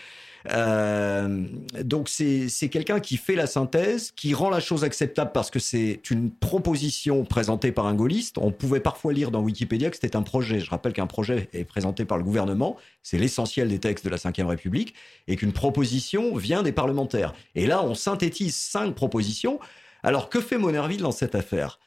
Euh, donc c'est quelqu'un qui fait la synthèse, qui rend la chose acceptable parce que c'est une proposition présentée par un gaulliste. On pouvait parfois lire dans Wikipédia que c'était un projet. Je rappelle qu'un projet est présenté par le gouvernement, c'est l'essentiel des textes de la Ve République, et qu'une proposition vient des parlementaires. Et là, on synthétise cinq propositions. Alors que fait Monerville dans cette affaire?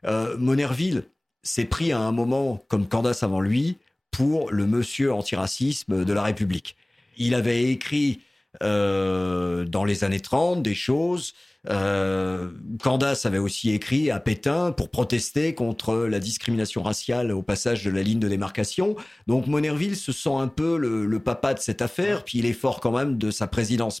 Euh, Monerville s'est pris à un moment, comme Candace avant lui, pour le monsieur antiracisme de la République. Il avait écrit euh, dans les années 30 des choses. Euh, Candace avait aussi écrit à Pétain pour protester contre la discrimination raciale au passage de la ligne de démarcation. Donc Monerville se sent un peu le, papa de cette affaire, puis il est fort quand même de sa présidence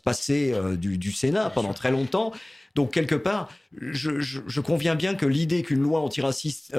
passée euh, du, Sénat pendant très longtemps. Donc quelque part, je, conviens bien que l'idée qu'une loi antiraciste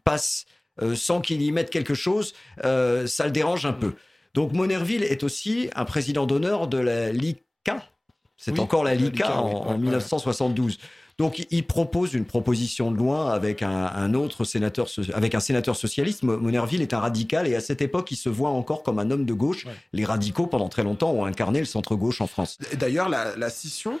passe sans qu'il y mette quelque chose, ça le dérange un peu. Donc Monerville est aussi un président d'honneur de la LICA. C'est encore la LICA, en, 1972. Donc, il propose une proposition de loi avec un, autre sénateur, avec un sénateur socialiste. Monerville est un radical et à cette époque, il se voit encore comme un homme de gauche. Les radicaux, pendant très longtemps, ont incarné le centre-gauche en France. D'ailleurs, la, scission,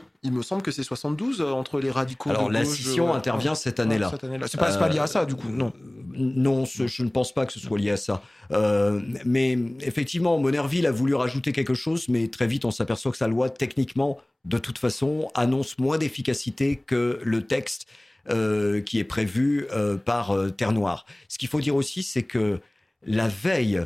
il me semble que c'est 72 euh, entre les radicaux. Alors, la scission euh, intervient cette année-là. c'est pas, pas, lié à ça, du coup, non. Euh, non, je ne pense pas que ce soit lié à ça. Mais effectivement, Monerville a voulu rajouter quelque chose, mais très vite, on s'aperçoit que sa loi, techniquement, de toute façon, annonce moins d'efficacité que le texte euh, qui est prévu euh, par euh, Terre Noire. Ce qu'il faut dire aussi, c'est que la veille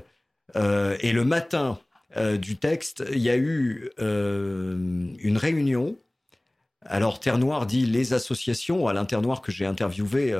et le matin du texte, il y a eu une réunion alors, Terre Noire dit les associations. À l'Inter Noir que j'ai interviewé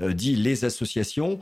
dit les associations.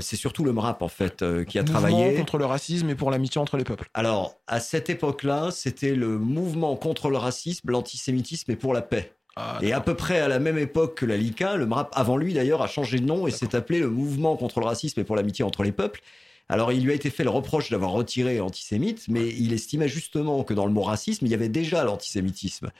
C'est surtout le MRAP, en fait, qui a mouvement travaillé. contre le racisme et pour l'amitié entre les peuples. Alors, à cette époque-là, c'était le mouvement contre le racisme, l'antisémitisme et pour la paix. Ah, et à peu près à la même époque que la LICA, le MRAP, avant lui d'ailleurs, a changé de nom et s'est appelé le Mouvement contre le racisme et pour l'amitié entre les peuples. Alors, il lui a été fait le reproche d'avoir retiré antisémite, mais il estimait justement que dans le mot racisme, il y avait déjà l'antisémitisme.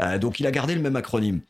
Euh, donc, il a gardé le même acronyme.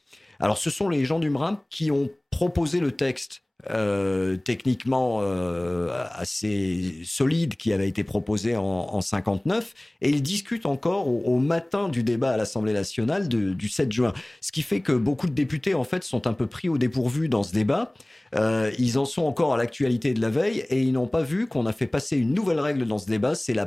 Alors, ce sont les gens du MRAP qui ont proposé le texte euh, techniquement euh, assez solide qui avait été proposé en, en 59 et ils discutent encore au, matin du débat à l'Assemblée nationale du 7 juin. Ce qui fait que beaucoup de députés en fait sont un peu pris au dépourvu dans ce débat. Euh, ils en sont encore à l'actualité de la veille et ils n'ont pas vu qu'on a fait passer une nouvelle règle dans ce débat, c'est la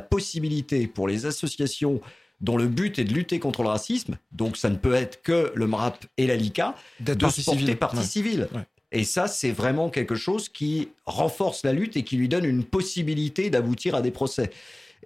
possibilité pour les associations dont le but est de lutter contre le racisme, donc ça ne peut être que le MRAP et la LICA, de se porter partie civile. Et ça, c'est vraiment quelque chose qui renforce la lutte et qui lui donne une possibilité d'aboutir à des procès.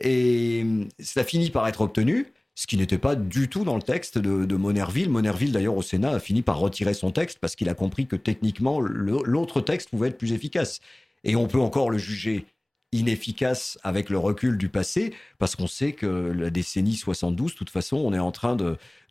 Et ça finit par être obtenu, ce qui n'était pas du tout dans le texte de, de Monerville. Monerville, d'ailleurs, au Sénat, a fini par retirer son texte parce qu'il a compris que techniquement, l'autre texte pouvait être plus efficace. Et on peut encore le juger inefficace avec le recul du passé, parce qu'on sait que la décennie 72, de toute façon, on est en train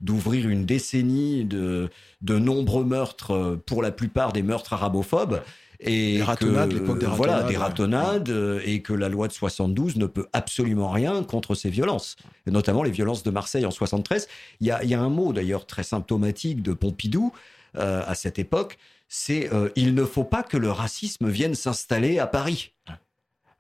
d'ouvrir une décennie de, de nombreux meurtres, euh, pour la plupart des meurtres arabophobes. Et des ratonnades, l'époque des ratonnades. Voilà, des ratonnades, euh, et que la loi de 72 ne peut absolument rien contre ces violences, notamment les violences de Marseille en 73. Il y a, y a un mot d'ailleurs très symptomatique de Pompidou euh, à cette époque, c'est il ne faut pas que le racisme vienne s'installer à Paris.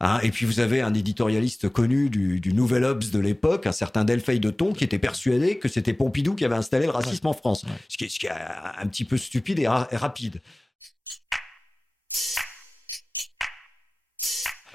Hein, et puis vous avez un éditorialiste connu du, Nouvel Obs de l'époque, un certain Delphi de Ton, qui était persuadé que c'était Pompidou qui avait installé le racisme en France. Ce, qui est, un petit peu stupide et, rapide.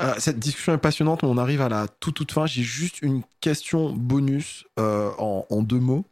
Euh, cette discussion est passionnante, mais on arrive à la toute toute fin. J'ai juste une question bonus euh, en, deux mots.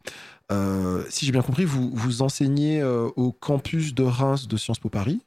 Euh, si j'ai bien compris, vous, vous enseignez au campus de Reims de Sciences Po Paris.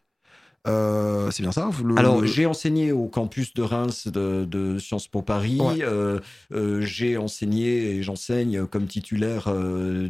Euh, c'est bien ça Alors, j'ai enseigné au campus de Reims de, Sciences Po Paris. Euh, euh, j'ai enseigné et j'enseigne comme titulaire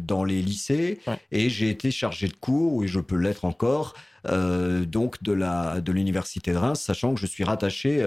dans les lycées. Et j'ai été chargé de cours, et je peux l'être encore, donc de la de l'université de Reims, sachant que je suis rattaché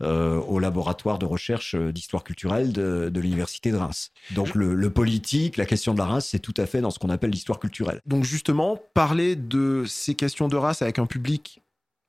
au laboratoire de recherche d'histoire culturelle de, l'université de Reims. Donc le, le, politique, la question de la race, c'est tout à fait dans ce qu'on appelle l'histoire culturelle. Donc justement, parler de ces questions de race avec un public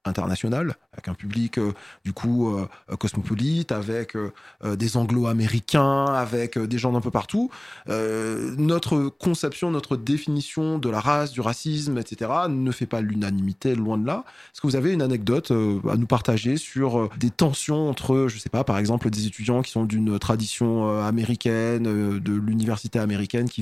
international, avec un public euh, du coup euh, euh, cosmopolite, avec des anglo-américains, avec des gens d'un peu partout. notre conception, notre définition de la race, du racisme, etc., ne fait pas l'unanimité, loin de là. Est-ce que vous avez une anecdote à nous partager sur des tensions entre, je sais pas, par exemple, des étudiants qui sont d'une tradition américaine, de l'université américaine, qui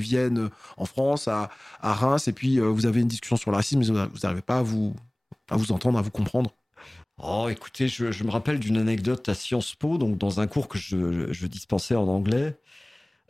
viennent en France, à, à Reims, et puis vous avez une discussion sur le racisme, mais vous n'arrivez pas à vous à vous entendre, à vous comprendre Oh, écoutez, je, me rappelle d'une anecdote à Sciences Po, donc dans un cours que je, dispensais en anglais,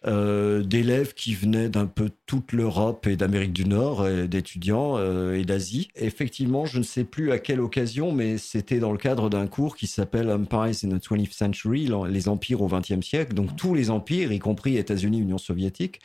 euh, d'élèves qui venaient d'un peu toute l'Europe et d'Amérique du Nord, d'étudiants euh, et d'Asie. Effectivement, je ne sais plus à quelle occasion, mais c'était dans le cadre d'un cours qui s'appelle Empires in the 20th Century, les empires au XXe siècle, donc tous les empires, y compris États-Unis, Union soviétique.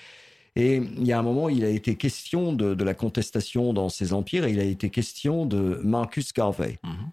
Et il y a un moment, il a été question de, la contestation dans ces empires et il a été question de Marcus Garvey. Mhm.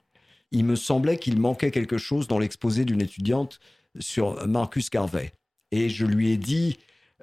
Il me semblait qu'il manquait quelque chose dans l'exposé d'une étudiante sur Marcus Garvey. Et je lui ai dit,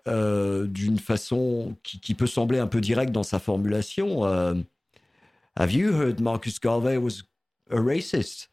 euh, d'une façon qui, peut sembler un peu directe dans sa formulation, euh, Have you heard Marcus Garvey was a racist?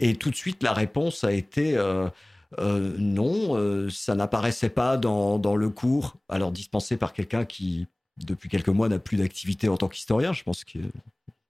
Et tout de suite, la réponse a été euh, euh, non, euh, ça n'apparaissait pas dans, dans, le cours, alors dispensé par quelqu'un qui, depuis quelques mois, n'a plus d'activité en tant qu'historien. Je pense qu'il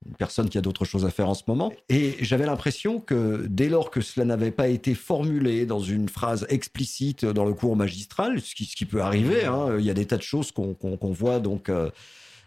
une personne qui a d'autres choses à faire en ce moment. Et j'avais l'impression que dès lors que cela n'avait pas été formulé dans une phrase explicite dans le cours magistral, ce qui, ce qui peut arriver, hein, il y a des tas de choses qu'on voit donc euh,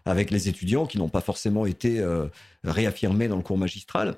avec les étudiants qui n'ont pas forcément été réaffirmées dans le cours magistral.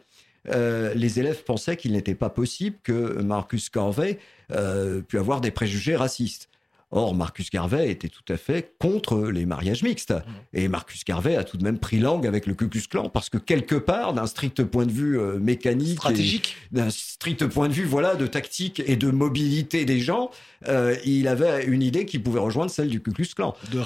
Euh, les élèves pensaient qu'il n'était pas possible que Marcus Garvey euh, puisse avoir des préjugés racistes. Or, Marcus Garvey était tout à fait contre les mariages mixtes. Mmh. Et Marcus Garvey a tout de même pris langue avec le Ku Klux Klan parce que quelque part, d'un strict point de vue euh, mécanique, stratégique, d'un strict point de vue, voilà, de tactique et de mobilité des gens, euh, il avait une idée qui pouvait rejoindre celle du Ku Klux Klan. De,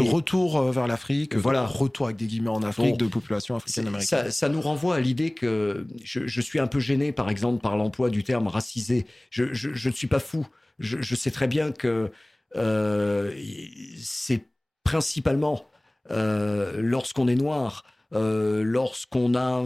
retour euh, vers l'Afrique, voilà, retour avec des guillemets en Afrique, de population africaine-américaine. Ça, ça, nous renvoie à l'idée que je, je, suis un peu gêné, par exemple, par l'emploi du terme racisé. Je, je, je ne suis pas fou. Je, je, sais très bien que c'est principalement euh, lorsqu'on est noir, euh, lorsqu'on a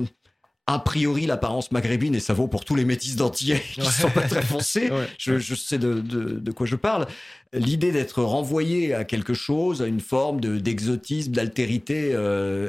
a priori l'apparence maghrébine, et ça vaut pour tous les métis d'Antillais qui ne sont pas très foncés, je, sais de, quoi je parle, l'idée d'être renvoyé à quelque chose, à une forme d'exotisme, d'altérité,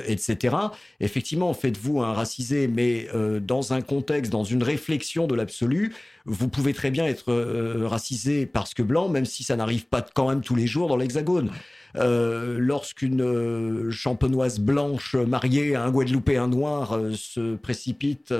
etc. Effectivement, faites-vous un racisé, mais dans un contexte, dans une réflexion de l'absolu, vous pouvez très bien être euh, racisé parce que blanc, même si ça n'arrive pas quand même tous les jours dans l'Hexagone. Euh, lorsqu'une euh, champenoise blanche mariée à un Guadeloupéen noir se précipite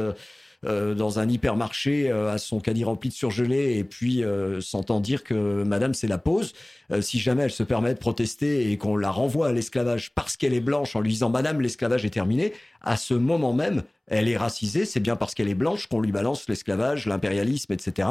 dans un hypermarché à son caddie rempli de surgelés et puis s'entend dire que madame c'est la pause, si jamais elle se permet de protester et qu'on la renvoie à l'esclavage parce qu'elle est blanche en lui disant madame l'esclavage est terminé, à ce moment même elle est racisée, c'est bien parce qu'elle est blanche qu'on lui balance l'esclavage, l'impérialisme, etc.,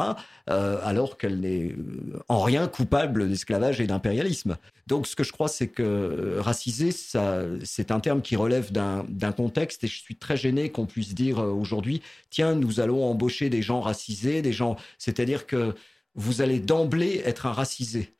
euh, alors qu'elle n'est euh, en rien coupable d'esclavage et d'impérialisme. Donc ce que je crois, c'est que euh, racisé, c'est un terme qui relève d'un contexte, et je suis très gêné qu'on puisse dire aujourd'hui, tiens, nous allons embaucher des gens racisés, des gens, c'est-à-dire que vous allez d'emblée être un racisé.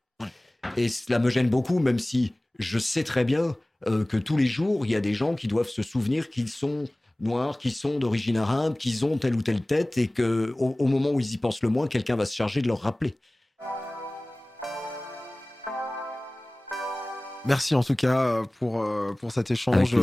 Et cela me gêne beaucoup, même si je sais très bien que tous les jours, il y a des gens qui doivent se souvenir qu'ils sont noirs qui sont d'origine arabe, qui ont telle ou telle tête, et que au, moment où ils y pensent le moins, quelqu'un va se charger de leur rappeler. Merci en tout cas pour, euh, pour cet échange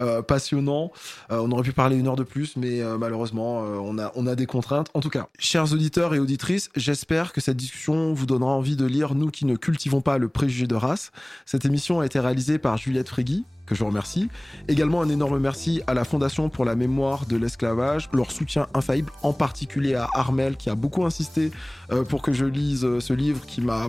euh, passionnant. Euh, on aurait pu parler une heure de plus, mais malheureusement, on, a, on a des contraintes. En tout cas, chers auditeurs et auditrices, j'espère que cette discussion vous donnera envie de lire Nous qui ne cultivons pas le préjugé de race. Cette émission a été réalisée par Juliette Frégui, que je remercie. Également un énorme merci à la Fondation pour la mémoire de l'esclavage, leur soutien infaillible, en particulier à Armel qui a beaucoup insisté euh, pour que je lise euh, ce livre qui m'a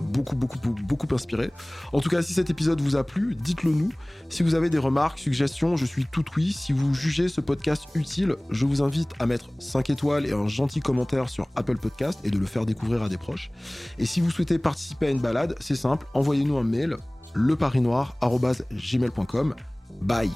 beaucoup, beaucoup, beaucoup inspiré. En tout cas, si cet épisode vous a plu, dites-le nous. Si vous avez des remarques, suggestions, je suis tout oui. Si vous jugez ce podcast utile, je vous invite à mettre 5 étoiles et un gentil commentaire sur Apple Podcast et de le faire découvrir à des proches. Et si vous souhaitez participer à une balade, c'est simple, envoyez-nous un mail leparinoir.gmail.com Bye.